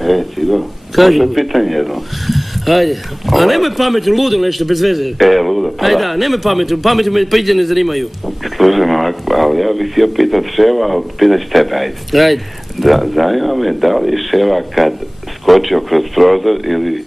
E, Cigo. Kaži. Može pitanje jedno. Ajde. A nemoj pametno, ludo nešto, bez veze. E, ludo, pa Ajde da. nemoj pametno, pametno me pitanje ne zanimaju. Ovako, ali ja bih htio pitat Ševa, ali pitat ću tebe, ajde. Ajde. Da, zanima me da li Ševa kad skočio kroz prozor ili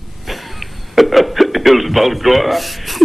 ili s balkona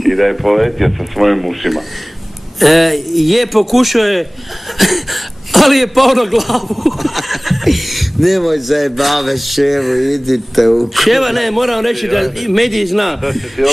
i da je poletio sa svojim ušima. E, je pokušao je, ali je pao na glavu. Nemoj zajebave ševu, idite u... Ševa ne, moram reći da mediji zna.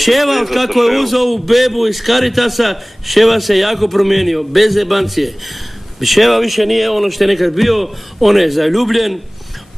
Ševa kako je uzeo ovu bebu iz Karitasa, Ševa se jako promijenio, bez jebancije. Ševa više nije ono što je nekad bio, on je zaljubljen,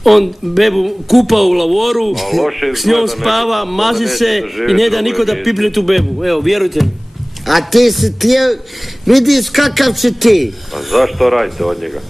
on bebu kupa u lavoru, s njom spava, mazi se i ne da niko da piplje tu bebu. Evo, vjerujte mi. A ti si ti, vidiš kakav si ti. A zašto radite od njega?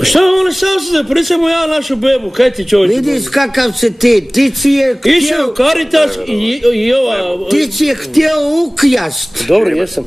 A Šta on sam se zapricamo ja našu bebu, kaj ti čovječe? Vidiš kakav si ti, ti si je Išao je u Karitas i, i ova... Ti si je htio ukljast. Dobro, jesam.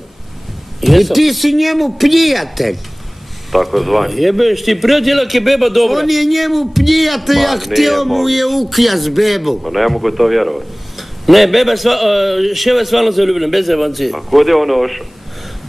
I Jesam. ti si njemu prijatelj. Tako zvani. Jebeš ti prijatelj, ak je beba dobra. On je njemu prijatelj, a htio mu je ukljast bebu. Pa ne mogu to vjerovati. Ne, beba je sva, a, ševa je stvarno zaljubljen, bez jebancije. A kud je on ošao?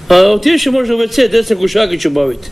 A otišao možda u WC, desne kušakiću baviti.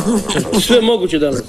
Sve moguće danas.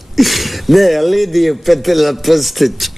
Ne, Lidiju Petela Prstić.